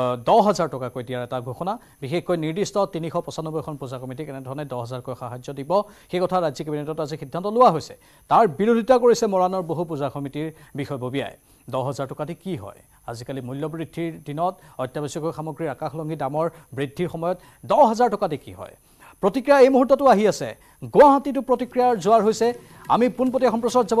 দহ হাজাৰ টকাকৈ দিয়াৰ এটা ঘোষণা। বিশেষকৈ নিৰ্দিষ্ট তিনিশ পঁচানব্বৈখন পূজা কমিটিক এনেধৰণে দহ হাজাৰকৈ সাহায্য দিব সেই কথা ৰাজ্যিক কেবিনেটত আজি সিদ্ধান্ত লোৱা হৈছে। তাৰ বিৰোধিতা কৰিছে মৰাণৰ বহু পূজা সমিতিৰ বিষয়ববীয়াই দহ হাজাৰ টকা দি কি হয়? আজিকালি মূল্যবৃদ্ধিৰ দিনত অত্যাৱশ্যকীয় সামগ্ৰীৰ আকাশলংঘী দামৰ বৃদ্ধিৰ সময়ত দহ হাজাৰ টকা দি কি হয়? প্ৰতিক্ৰিয়া এই মুহূৰ্ততো আহি আছে। গুৱাহাটীতো প্ৰতিক্ৰিয়াৰ জোৱাৰ হৈছে। আমি পোনপটীয়া সম্প্ৰচাৰত যাব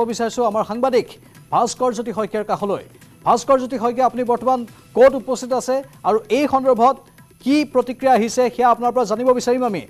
বিচাৰিছোঁ আমাৰ সাংবাদিক ভাস্কৰ জ্যোতি শইকীয়াৰ কাষলৈ। ভাস্কৰ জ্যোতি শইকীয়া আপুনি বৰ্তমান ক'ত উপস্থিত আছে আৰু এই সন্দৰ্ভত কি প্ৰতিক্ৰিয়া আহিছে সেয়া আপোনাৰ পৰা জানিব বিচাৰিম আমি।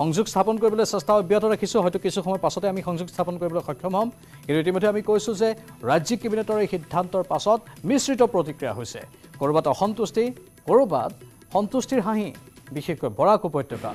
সংযোগ স্থাপন কৰিবলৈ চেষ্টা অব্যাহত ৰাখিছোঁ। হয়তো কিছু সময়ৰ পাছতে আমি সংযোগ স্থাপন কৰিবলৈ সক্ষম হ'ম। কিন্তু ইতিমধ্যে আমি কৈছোঁ যে ৰাজ্যিক কেবিনেটৰ এই সিদ্ধান্তৰ পাছত মিশ্ৰিত প্ৰতিক্ৰিয়া হৈছে। ক'ৰবাত অসন্তুষ্টি ক'ৰবাত সন্তুষ্টিৰ হাঁহি। বিশেষকৈ বৰাক উপত্যকা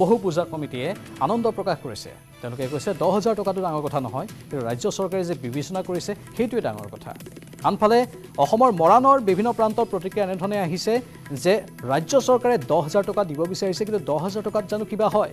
বহু পূজা কমিটিয়ে আনন্দ প্ৰকাশ কৰিছে। তেওঁলোকে কৈছে দহ হাজাৰ টকাটো ডাঙৰ কথা নহয় কিন্তু ৰাজ্য চৰকাৰে যে বিবেচনা কৰিছে সেইটোৱে ডাঙৰ কথা। আনফালে অসমৰ মৰাণৰ বিভিন্ন প্ৰান্তত প্ৰতিক্ৰিয়া এনেধৰণে আহিছে যে ৰাজ্য চৰকাৰে দহ হাজাৰ টকা দিব বিচাৰিছে কিন্তু দহ হাজাৰ টকাত জানো কিবা হয়?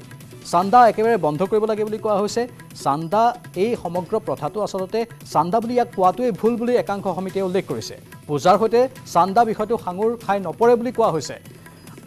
চান্দা একেবাৰে বন্ধ কৰিব লাগে বুলি কোৱা হৈছে। চান্দা এই সমগ্ৰ প্ৰথাটো আচলতে চান্দা বুলি ইয়াক কোৱাটোৱেই ভুল বুলি একাংশ সমিতিয়ে উল্লেখ কৰিছে। পূজাৰ সৈতে চান্দা বিষয়টো সাঙুৰ খাই নপৰে বুলি কোৱা হৈছে।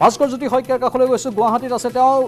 ভাস্কৰ জ্যোতি শইকীয়াৰ কাষলৈ গৈছোঁ গুৱাহাটীত আছে তেওঁ।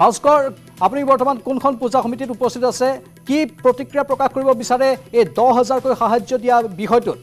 ভাস্কৰ আপুনি বৰ্তমান কোনখন পূজা সমিতিত উপস্থিত আছে? কি প্ৰতিক্ৰিয়া প্ৰকাশ কৰিব বিচাৰে এই দহ হাজাৰকৈ সাহায্য দিয়া বিষয়টোত?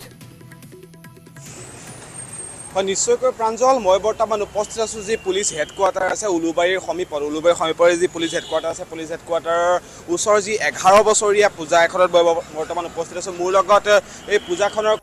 হয় নিশ্চয়কৈ প্ৰাঞ্জল মই বৰ্তমান উপস্থিত আছোঁ যি পুলিচ হেডকোৱাৰ্টাৰ আছে উলুবাৰীৰ সমীপত উলুবাৰীৰ সমীপৰে যি পুলিচ হেডকোৱাৰ্টাৰ আছে পুলিচ হেডকোৱাৰ্টাৰৰ ওচৰৰ যি এঘাৰ বছৰীয়া পূজা এখনত মই বৰ্তমান উপস্থিত আছোঁ। মোৰ লগত এই পূজাখনৰ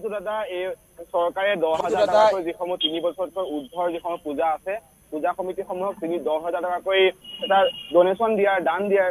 যিহেতু দাদা এই চৰকাৰে দহ হাজাৰ টকাকৈ যিসমূহ তিনি বছৰতকৈ ঊৰ্ধৰ যিসমূহ পূজা আছে পূজা সমিতিসমূহক তিনি দহ হাজাৰ টকাকৈ এটা ডনেশ্যন দিয়াৰ দান দিয়াৰ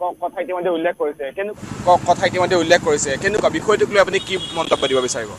ক- কথা ইতিমধ্যে উল্লেখ কৰিছে। কিন্তু ক- কথা ইতিমধ্যে উল্লেখ কৰিছে। কেনেকুৱা বিষয়টোক লৈ আপুনি কি মন্তব্য দিব বিচাৰিব?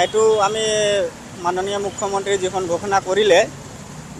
এইটো আমি মাননীয় মুখ্যমন্ত্ৰীয়ে যিখন ঘোষণা কৰিলে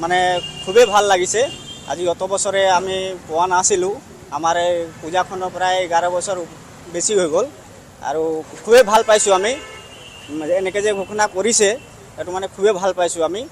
মানে খুবেই ভাল লাগিছে। আজি অত বছৰে আমি পোৱা নাছিলোঁ। আমাৰ এই পূজাখনৰ প্ৰায় এঘাৰ বছৰ বেছি হৈ গ'ল। আৰু খুবেই ভাল পাইছোঁ আমি। এনেকৈ যে ঘোষণা কৰিছে সেইটো মানে খুবেই ভাল পাইছোঁ আমি।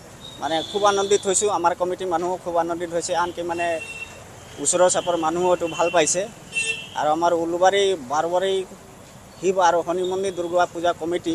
মানে খুব আনন্দিত হৈছোঁ। আমাৰ কমিটিৰ মানুহো খুব আনন্দিত হৈছে। আনকি মানে ওচৰৰ চাপৰ মানুহো এইটো ভাল পাইছে। আৰু আমাৰ উলুবাৰী বাৰবাৰী শিৱ আৰু শনি মন্দিৰ দুৰ্গা পূজা কমিটি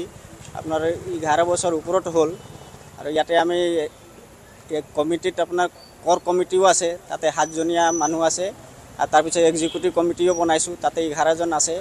আপোনাৰ এঘাৰ বছৰ ওপৰত হ'ল। আৰু ইয়াতে আমি কমিটিত আপোনাৰ কৰ কমিটিও আছে তাতে সাতজনীয়া মানুহ আছে। আৰু তাৰপিছত এক্সিকিউটিভ কমিটিও বনাইছোঁ। তাতে এঘাৰজন আছে।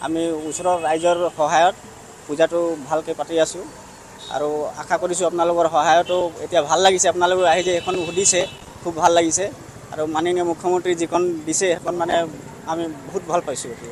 আমি ওচৰৰ ৰাইজৰ সহায়ত পূজাটো ভালকৈ পাতি আছোঁ। আৰু আশা কৰিছোঁ আপোনালোকৰ সহায়তো এতিয়া ভাল লাগিছে। আপোনালোকে আহি যে এখন সুধিছে খুব ভাল লাগিছে। আৰু মাননীয় মুখ্যমন্ত্ৰী যিখন দিছে সেইখন মানে আমি বহুত ভাল পাইছোঁ। এইটো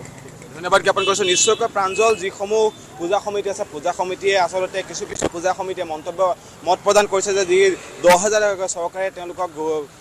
ধন্যবাদ জ্ঞাপন কৰিছোঁ। নিশ্চয়কৈ প্ৰাঞ্জল যিসমূহ পূজা সমিতি আছে পূজা সমিতিয়ে আচলতে কিছু কিছু পূজা সমিতিয়ে মন্তব্য মত প্ৰদান কৰিছে যে যি দহ হাজাৰ টকা চৰকাৰে তেওঁলোকক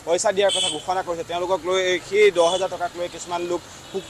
পইচা দিয়াৰ কথা ঘোষণা কৰিছে তেওঁলোকক লৈ সেই দহ হাজাৰ টকাক লৈ কিছুমান লোক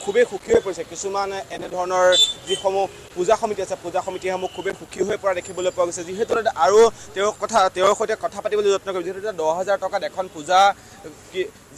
খুবেই সুখী হৈ পৰিছে। কিছুমান এনেধৰণৰ যিসমূহ পূজা সমিতি আছে পূজা সমিতিসমূহ খুবেই সুখী হৈ পৰা দেখিবলৈ পোৱা গৈছে। যিহেতু আৰু তেওঁৰ কথা তেওঁৰ সৈতে কথা পাতিবলৈ যত্ন কৰিম যিহেতু দহ হাজাৰ টকাত এখন পূজা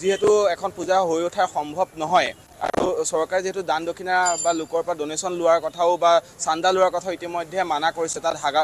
যিহেতু এখন পূজা হৈ উঠাৰ সম্ভৱ নহয়। আৰু চৰকাৰে যিহেতু দান দক্ষিণা বা লোকৰ পৰা ডনেশ্যন লোৱাৰ কথাও বা চান্দা লোৱাৰ কথাও ইতিমধ্যে মানা কৰিছে তাত হাগা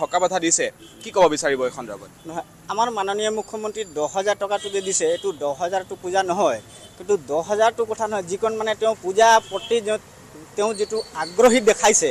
হকা বাধা দিছে। কি ক'ব বিচাৰিব এই সন্দৰ্ভত? নহয় আমাৰ মাননীয় মুখ্যমন্ত্ৰী দহ হাজাৰ টকাটো যে দিছে এইটো দহ হাজাৰটো পূজা নহয়। কিন্তু দহ হাজাৰটো কথা নহয় যিকণ মানে তেওঁ পূজা প্ৰতি তেওঁ যিটো আগ্ৰহী দেখাইছে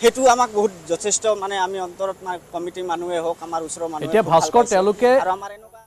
সেইটো আমাক বহুত যথেষ্ট মানে আমি অন্তৰত মানে কমিটিৰ মানুহে হওক আমাৰ ওচৰৰ মানুহে এতিয়া ভাস্কৰ। তেওঁলোকে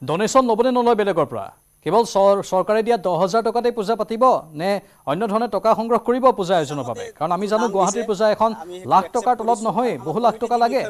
ডনেশ্যন ল'বনে নলয় বেলেগৰ পৰা? কেৱল চৰ চৰকাৰে দিয়া দহ হাজাৰ টকাতেই পূজা পাতিব নে অন্য ধৰণে টকা সংগ্ৰহ কৰিব পূজা আয়োজনৰ বাবে? কাৰণ আমি জানো গুৱাহাটীৰ পূজা এখন লাখ টকাৰ তলত নহয় বহু লাখ টকা লাগে।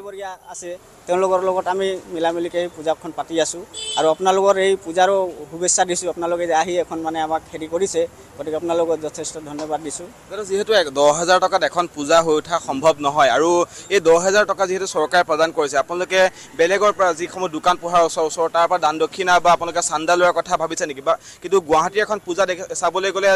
আছে। তেওঁলোকৰ লগত আমি মিলা মিলিকৈ এই পূজাখন পাতি আছোঁ। আৰু আপোনালোকৰ এই পূজাৰো শুভেচ্ছা দিছোঁ। আপোনালোকে যে আহি এখন মানে আমাক হেৰি কৰিছে। গতিকে আপোনালোকক যথেষ্ট ধন্যবাদ দিছোঁ। যিহেতু দহ হাজাৰ টকাত এখন পূজা হৈ উঠা সম্ভৱ নহয় আৰু এই দহ হাজাৰ টকা যিহেতু চৰকাৰে প্ৰদান কৰিছে আপোনালোকে বেলেগৰ পৰা যিসমূহ দোকান পোহাৰ ওচৰ ওচৰ তাৰ পৰা দান দক্ষিণা বা আপোনালোকে চান্দা লোৱাৰ কথা ভাবিছে নেকি? বা কিন্তু গুৱাহাটীৰ এখন পূজা চাবলৈ গ'লে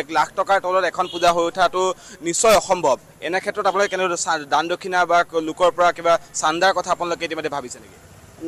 এক লাখ টকাৰ তলত এখন পূজা হৈ উঠাটো নিশ্চয় অসম্ভৱ। এনে ক্ষেত্ৰত আপোনালোকে কেনেদৰে দান দক্ষিণা বা লোকৰ পৰা কিবা চান্দাৰ কথা আপোনালোকে ইতিমধ্যে ভাবিছে নেকি?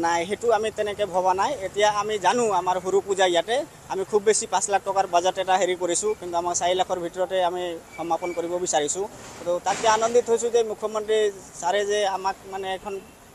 নাই সেইটো আমি তেনেকৈ ভবা নাই। এতিয়া আমি জানো আমাৰ সৰু পূজা ইয়াতে। আমি খুব বেছি পাঁচ লাখ টকাৰ বাজেট এটা হেৰি কৰিছোঁ কিন্তু আমাৰ চাৰি লাখৰ ভিতৰতে আমি সমাপন কৰিব বিচাৰিছোঁ। তো তাতে আনন্দিত হৈছোঁ যে মুখ্যমন্ত্ৰী ছাৰে যে আমাক মানে এখন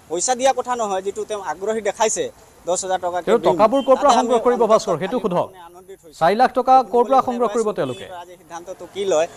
পইচা দিয়া কথা নহয় যিটো তেওঁ আগ্ৰহী দেখাইছে। দহ হাজাৰ টকা তেওঁ টকাবোৰ ক'ৰ পৰা সংগ্ৰহ কৰিব ভাস্কৰ? সেইটো সোধক। চাৰি লাখ টকা ক'ৰ পৰা সংগ্ৰহ কৰিব তেওঁলোকে? আজি সিদ্ধান্তটো কি লয়।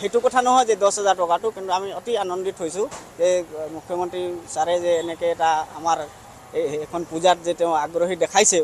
সেইটো কথা নহয় যে দহ হাজাৰ টকাটো কিন্তু আমি অতি আনন্দিত হৈছোঁ যে মুখ্যমন্ত্ৰী ছাৰে যে এনেকৈ এটা আমাৰ এখন পূজাত যে তেওঁ আগ্ৰহী দেখাইছে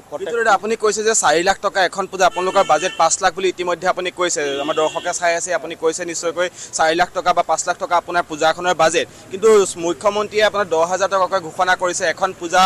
আপুনি কৈছে যে চাৰি লাখ টকা এখন পূজা আপোনালোকৰ বাজেট পাঁচ লাখ বুলি ইতিমধ্যে আপুনি কৈছে। আমাৰ দৰ্শকে চাই আছে আপুনি কৈছে নিশ্চয়কৈ চাৰি লাখ টকা বা পাঁচ লাখ টকা আপোনাৰ পূজাখনৰ বাজেট। কিন্তু মুখ্যমন্ত্ৰীয়ে আপোনাৰ দহ হাজাৰ টকাকৈ ঘোষণা কৰিছে এখন পূজা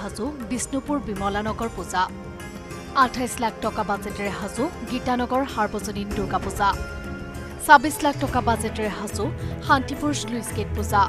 সাজু বিষ্ণুপুৰ বিমলানগৰ পূজা। আঠাইছ লাখ টকা বাজেটেৰে সাজু গীতানগৰ সাৰ্বজনীন দুৰ্গা পূজা। ছাব্বিছ লাখ টকা বাজেটেৰে সাজু শান্তিপুৰ শ্লুইচ গেট পূজা।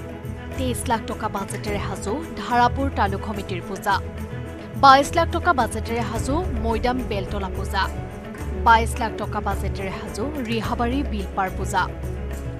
তেইছ লাখ টকা বাজেটেৰে সাজু ধাৰাপুৰ তালুক সমিতিৰ পূজা। বাইছ লাখ টকা বাজেটেৰে সাজু মৈদাম বেলতলা পূজা। বাইছ লাখ টকা বাজেটেৰে সাজু ৰিহাবাৰী বিলপাৰ পূজা।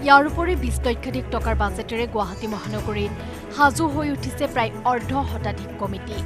ইয়াৰ উপৰি বিছ লক্ষাধিক টকাৰ বাজেটেৰে গুৱাহাটী মহানগৰীত সাজু হৈ উঠিছে প্ৰায় অৰ্ধ শতাধিক কমিটি।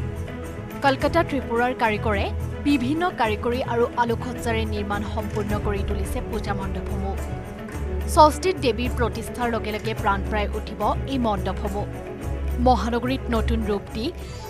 কলকাতা ত্ৰিপুৰাৰ কাৰিকৰে বিভিন্ন কাৰিকৰী আৰু আলোকসজ্জাৰে নিৰ্মাণ সম্পূৰ্ণ কৰি তুলিছে পূজা মণ্ডপসমূহ। ষষ্ঠীত দেৱীৰ প্ৰতিষ্ঠাৰ লগে লগে প্ৰাণ প্ৰায় উঠিব এই মণ্ডপসমূহ। মহানগৰীত নতুন ৰূপ দি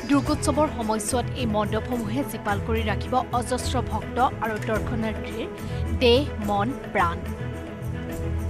দুৰ্গোৎসৱৰ সময়ছোৱাত এই মণ্ডপসমূহে জীপাল কৰি ৰাখিব অজস্ৰ ভক্ত আৰু দৰ্শনাৰ্থীৰ দেহ মন প্ৰাণ।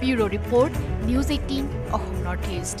Bureau' report News eighteen Assam north east.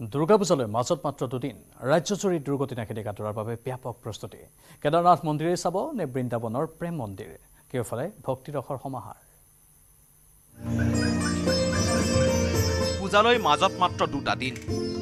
Durga পূজালৈ মাজত মাত্ৰ দুদিন ৰাজ্যজুৰি দুৰ্গতি নাশিতি কাটৰাৰ বাবে ব্যাপক প্ৰস্তুতি। কেদাৰনাথ মন্দিৰে চাব নে বৃন্দাবনৰ প্ৰেম মন্দিৰ? কেওফালে ভক্তিৰসৰ সমাহাৰ। পূজালৈ মাজত মাত্ৰ দুটা দিন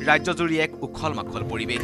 ৰাজ্যজুৰি এক উখল মাখল পৰিৱেশ।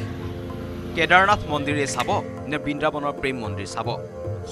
কেদাৰনাথ মন্দিৰে চাব নে বৃন্দাবনৰ প্ৰেম মন্দিৰ চাব?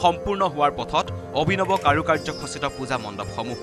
সম্পূৰ্ণ হোৱাৰ পথত অভিনৱ কাৰুকাৰ্য খচিত পূজা মণ্ডপসমূহ।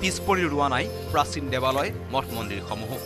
পিছ পৰি ৰোৱা নাই প্ৰাচীন দেৱালয় মঠ মন্দিৰসমূহো।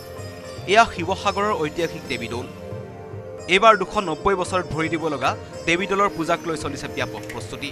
এয়া শিৱসাগৰৰ ঐতিহাসিক দেৱীদৌল এইবাৰ দুশ নব্বৈ বছৰত ভৰি দিব লগা দেৱীদৌলৰ পূজাক লৈ চলিছে ব্যাপক প্ৰস্তুতি।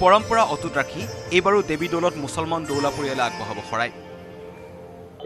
পৰম্পৰা অটুট ৰাখি এইবাৰো দেৱীদৌলত মুছলমান দৌলা পৰিয়ালে আগবঢ়াব শৰাই।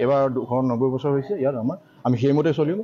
এইবাৰ দুশ নব্বৈ বছৰ হৈছে ইয়াত আমাৰ। আমি সেইমতে চলিম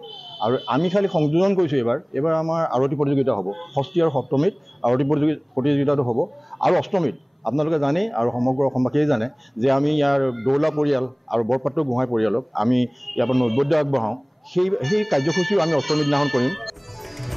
আৰু আমি খালি সংযোজন কৰিছোঁ এইবাৰ। এইবাৰ আমাৰ আৰতী প্ৰতিযোগিতা হ'ব। ষষ্ঠী আৰু সপ্তমীত আৰতী প্ৰতিযোগি প্ৰতিযোগিতাটো হ'ব। আৰু অষ্টমীত আপোনালোকে জানেই আৰু সমগ্ৰ অসমবাসীয়ে জানে যে আমি ইয়াৰ দৌলা পৰিয়াল আৰু বৰপাত্ৰ গোহাঁই পৰিয়ালক আমি ইয়াৰ পৰা নৈবদ্য আগবঢ়াওঁ। সেই সেই কাৰ্যসূচীও আমি অষ্টমীৰ দিনাখন কৰিম।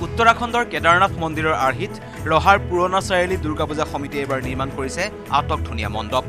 উত্তৰাখণ্ডৰ কেদাৰনাথ মন্দিৰৰ আৰ্হিত ৰহাৰ পুৰণা চাৰিআলি দুৰ্গা পূজা সমিতিয়ে এইবাৰ নিৰ্মাণ কৰিছে আটক ধুনীয়া মণ্ডপ।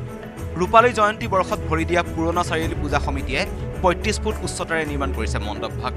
ৰূপালী জয়ন্তী বৰ্ষত ভৰি দিয়া পুৰণা চাৰিআলি পূজা সমিতিয়ে পঁয়ত্ৰিছ ফুট উচ্চতাৰে নিৰ্মাণ কৰিছে মণ্ডপভাগ।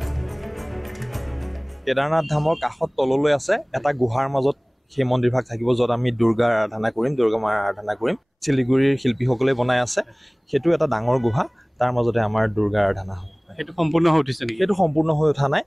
কেদাৰনাথ ধামৰ কাষত তললৈ আছে এটা গুহাৰ মাজত সেই মন্দিৰভাগ থাকিব য'ত আমি দুৰ্গাৰ আৰাধনা কৰিম দুৰ্গা মাৰ আৰাধনা কৰিম। শিলিগুৰিৰ শিল্পীসকলে বনাই আছে। সেইটো এটা ডাঙৰ গুহা তাৰ মাজতে আমাৰ দুৰ্গাৰ আৰাধনা হ'ব সেইটো সম্পূৰ্ণ হৈ উঠিছে নেকি? সেইটো সম্পূৰ্ণ হৈ উঠা নাই।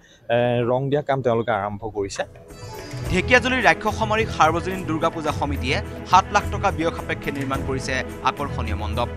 ৰং দিয়া কাম তেওঁলোকে আৰম্ভ কৰিছে। ঢেকীয়াজুলিৰ ৰাক্ষস সামৰিক সাৰ্বজনীন দুৰ্গা পূজা সমিতিয়ে সাত লাখ টকা ব্যয় সাপেক্ষে নিৰ্মাণ কৰিছে আকৰ্ষণীয় মণ্ডপ।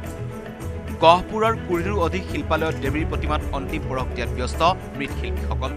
গহপুৰৰ কুৰিৰো অধিক শিল্পালয়ত দেৱীৰ প্ৰতিমাত অন্তিম পৰশ দিয়াত ব্যস্ত মৃৎশিল্পীসকল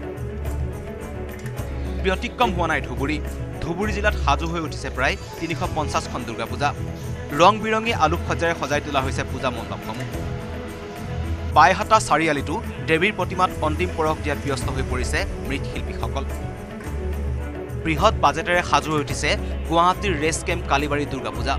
ব্যতিক্ৰম হোৱা নাই ধুবুৰী। ধুবুৰী জিলাত সাজু হৈ উঠিছে প্ৰায় তিনিশ পঞ্চাছখন দুৰ্গা পূজা। ৰং বিৰঙী আলোকসজ্জাৰে সজাই তোলা হৈছে পূজা মণ্ডপসমূহ। বাইহাটা চাৰিআলিতো দেৱীৰ প্ৰতিমাত অন্তিম পৰশ দিয়াত ব্যস্ত হৈ পৰিছে মৃৎশিল্পীসকল বৃহৎ বাজেটেৰে সাজু হৈ উঠিছে গুৱাহাটীৰ ৰেচ কেম্প কালিবাৰী দুৰ্গা পূজা।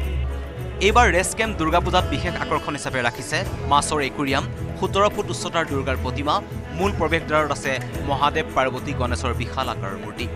এইবাৰ ৰেচ কেম্প দুৰ্গা পূজাত বিশেষ আকৰ্ষণ হিচাপে ৰাখিছে মাছৰ একুৰিয়াম সোতৰ ফুট উচ্চতাৰ দুৰ্গাৰ প্ৰতিমা মূল প্ৰৱেশদ্বাৰত আছে মহাদেৱ পাৰ্বতী গণেশৰ বিশাল আকাৰৰ মূৰ্তি।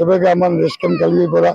আমাৰ ৰেষ্টকেম কালিৰ পৰা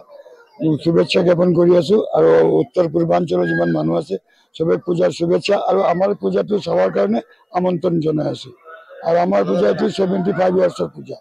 উম, শুভেচ্ছা জ্ঞাপন কৰি আছো আৰু উত্তৰ পূৰ্বাঞ্চলৰ যিমান মানুহ আছে চবে পূজাৰ শুভেচ্ছা আৰু আমাৰ পূজাটো চাবৰ কাৰণে আমন্ত্ৰণ জনাই আছো। আৰু আমাৰ পূজা এইটো ছেভেণ্টি ফাইভ ইয়াৰ্ছৰ পূজা।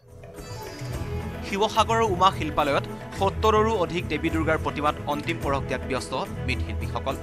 শিৱসাগৰৰ উমা শিল্পালয়ত সত্তৰৰো অধিক দেৱী দুৰ্গাৰ প্ৰতিমাত অন্তিম পৰশ দিয়াত ব্যস্ত মৃৎশিল্পীসকল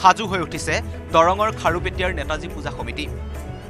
সাজু হৈ উঠিছে দৰঙৰ খাৰুপেটীয়াৰ নেতাজী পূজা সমিতি।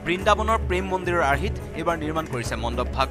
বৃন্দাবনৰ প্ৰেম মন্দিৰৰ আৰ্হিত এইবাৰ নিৰ্মাণ কৰিছে মণ্ডপভাগ।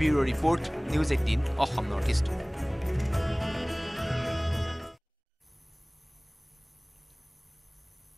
Bureau' report News eighteen Assam north east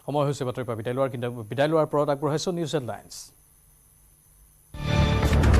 সময় হৈছে বাতৰিৰ পৰা বিদায় লোৱাৰ কিন্তু বিদায় লোৱাৰ পৰত আগবঢ়াইছোঁ নিউজ হেডলাইনছ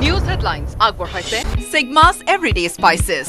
নিউজ হেডলাইনছ আগবঢ়াইছে চিগমাছ এভৰিডে স্পাইচেছ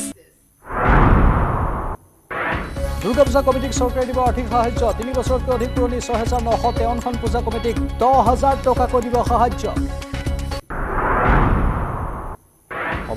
দুৰ্গা পূজা কমিটিক চৰকাৰে দিব আৰ্থিক সাহায্য। তিনি বছৰতকৈ অধিক পুৰণি ছয় হাজাৰ নশ তেৱন্নখন পূজা কমিটিক দহ হাজাৰ টকাকৈ দিব সাহায্য।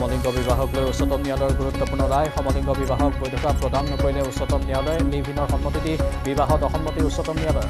সমলিংগ বিবাহক লৈ উচ্চতম ন্যায়ালয়ৰ গুৰুত্বপূৰ্ণ ৰায় সমলিংগ বিবাহক বৈধতা প্ৰদান নকৰিলে উচ্চতম ন্যায়ালয়ে ইনৰ সন্মতি দি বিবাহত অসন্মতি উচ্চতম ন্যায়ালয়ৰ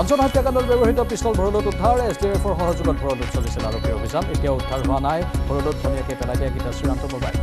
অঞ্চল হত্যাকাণ্ডত ব্যৱহৃত পিষ্টল ভৰলুত উদ্ধাৰ এছ ডি এফৰ সহযোগত ভৰলুত চলিছিল আৰক্ষীৰ অভিযান। এতিয়াও উদ্ধাৰ হোৱা নাই ভৰলুত ধুনীয়াকৈ পেলাই দিয়া গীতা শ্ৰীৰান্ত মোবাইল।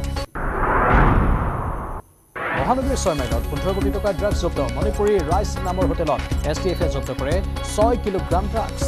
মহানগৰীৰ ছয় মাইলত পোন্ধৰ কোটি টকাৰ ড্ৰাগছ জব্দ মণিপুৰী ৰাইচ নামৰ হোটেলত এছ টি এফে জব্দ কৰে ছয় কিলোগ্ৰাম ড্ৰাগছ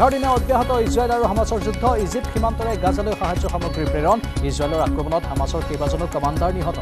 এঘাৰ দিনা অব্যাহত ইজৰাইল আৰু হামাছৰ যুদ্ধ ইজিপ্ত সীমান্তৰে গাজালৈ সাহায্য সামগ্ৰী প্ৰেৰণ ইজৰাইলৰ আক্ৰমণত হামাছৰ কেইবাজনো কামাণ্ডাৰ নিহত।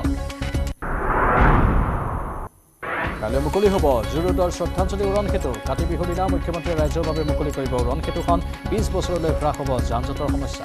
কাইলৈ মুকলি হ'ব। জুৰুডৰ শ্ৰদ্ধাঞ্জলি উৰণ সেতু। কাতি বিহুৰ দিনা মুখ্যমন্ত্ৰীয়ে ৰাইজৰ বাবে মুকলি কৰিব। উৰণ সেতুখন বিছ বছৰলৈ হ্ৰাস হ'ব। যান জঁটৰ সমস্যা।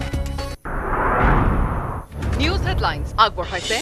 নিউজ হেডলাইন্স আগবঢ়াইছে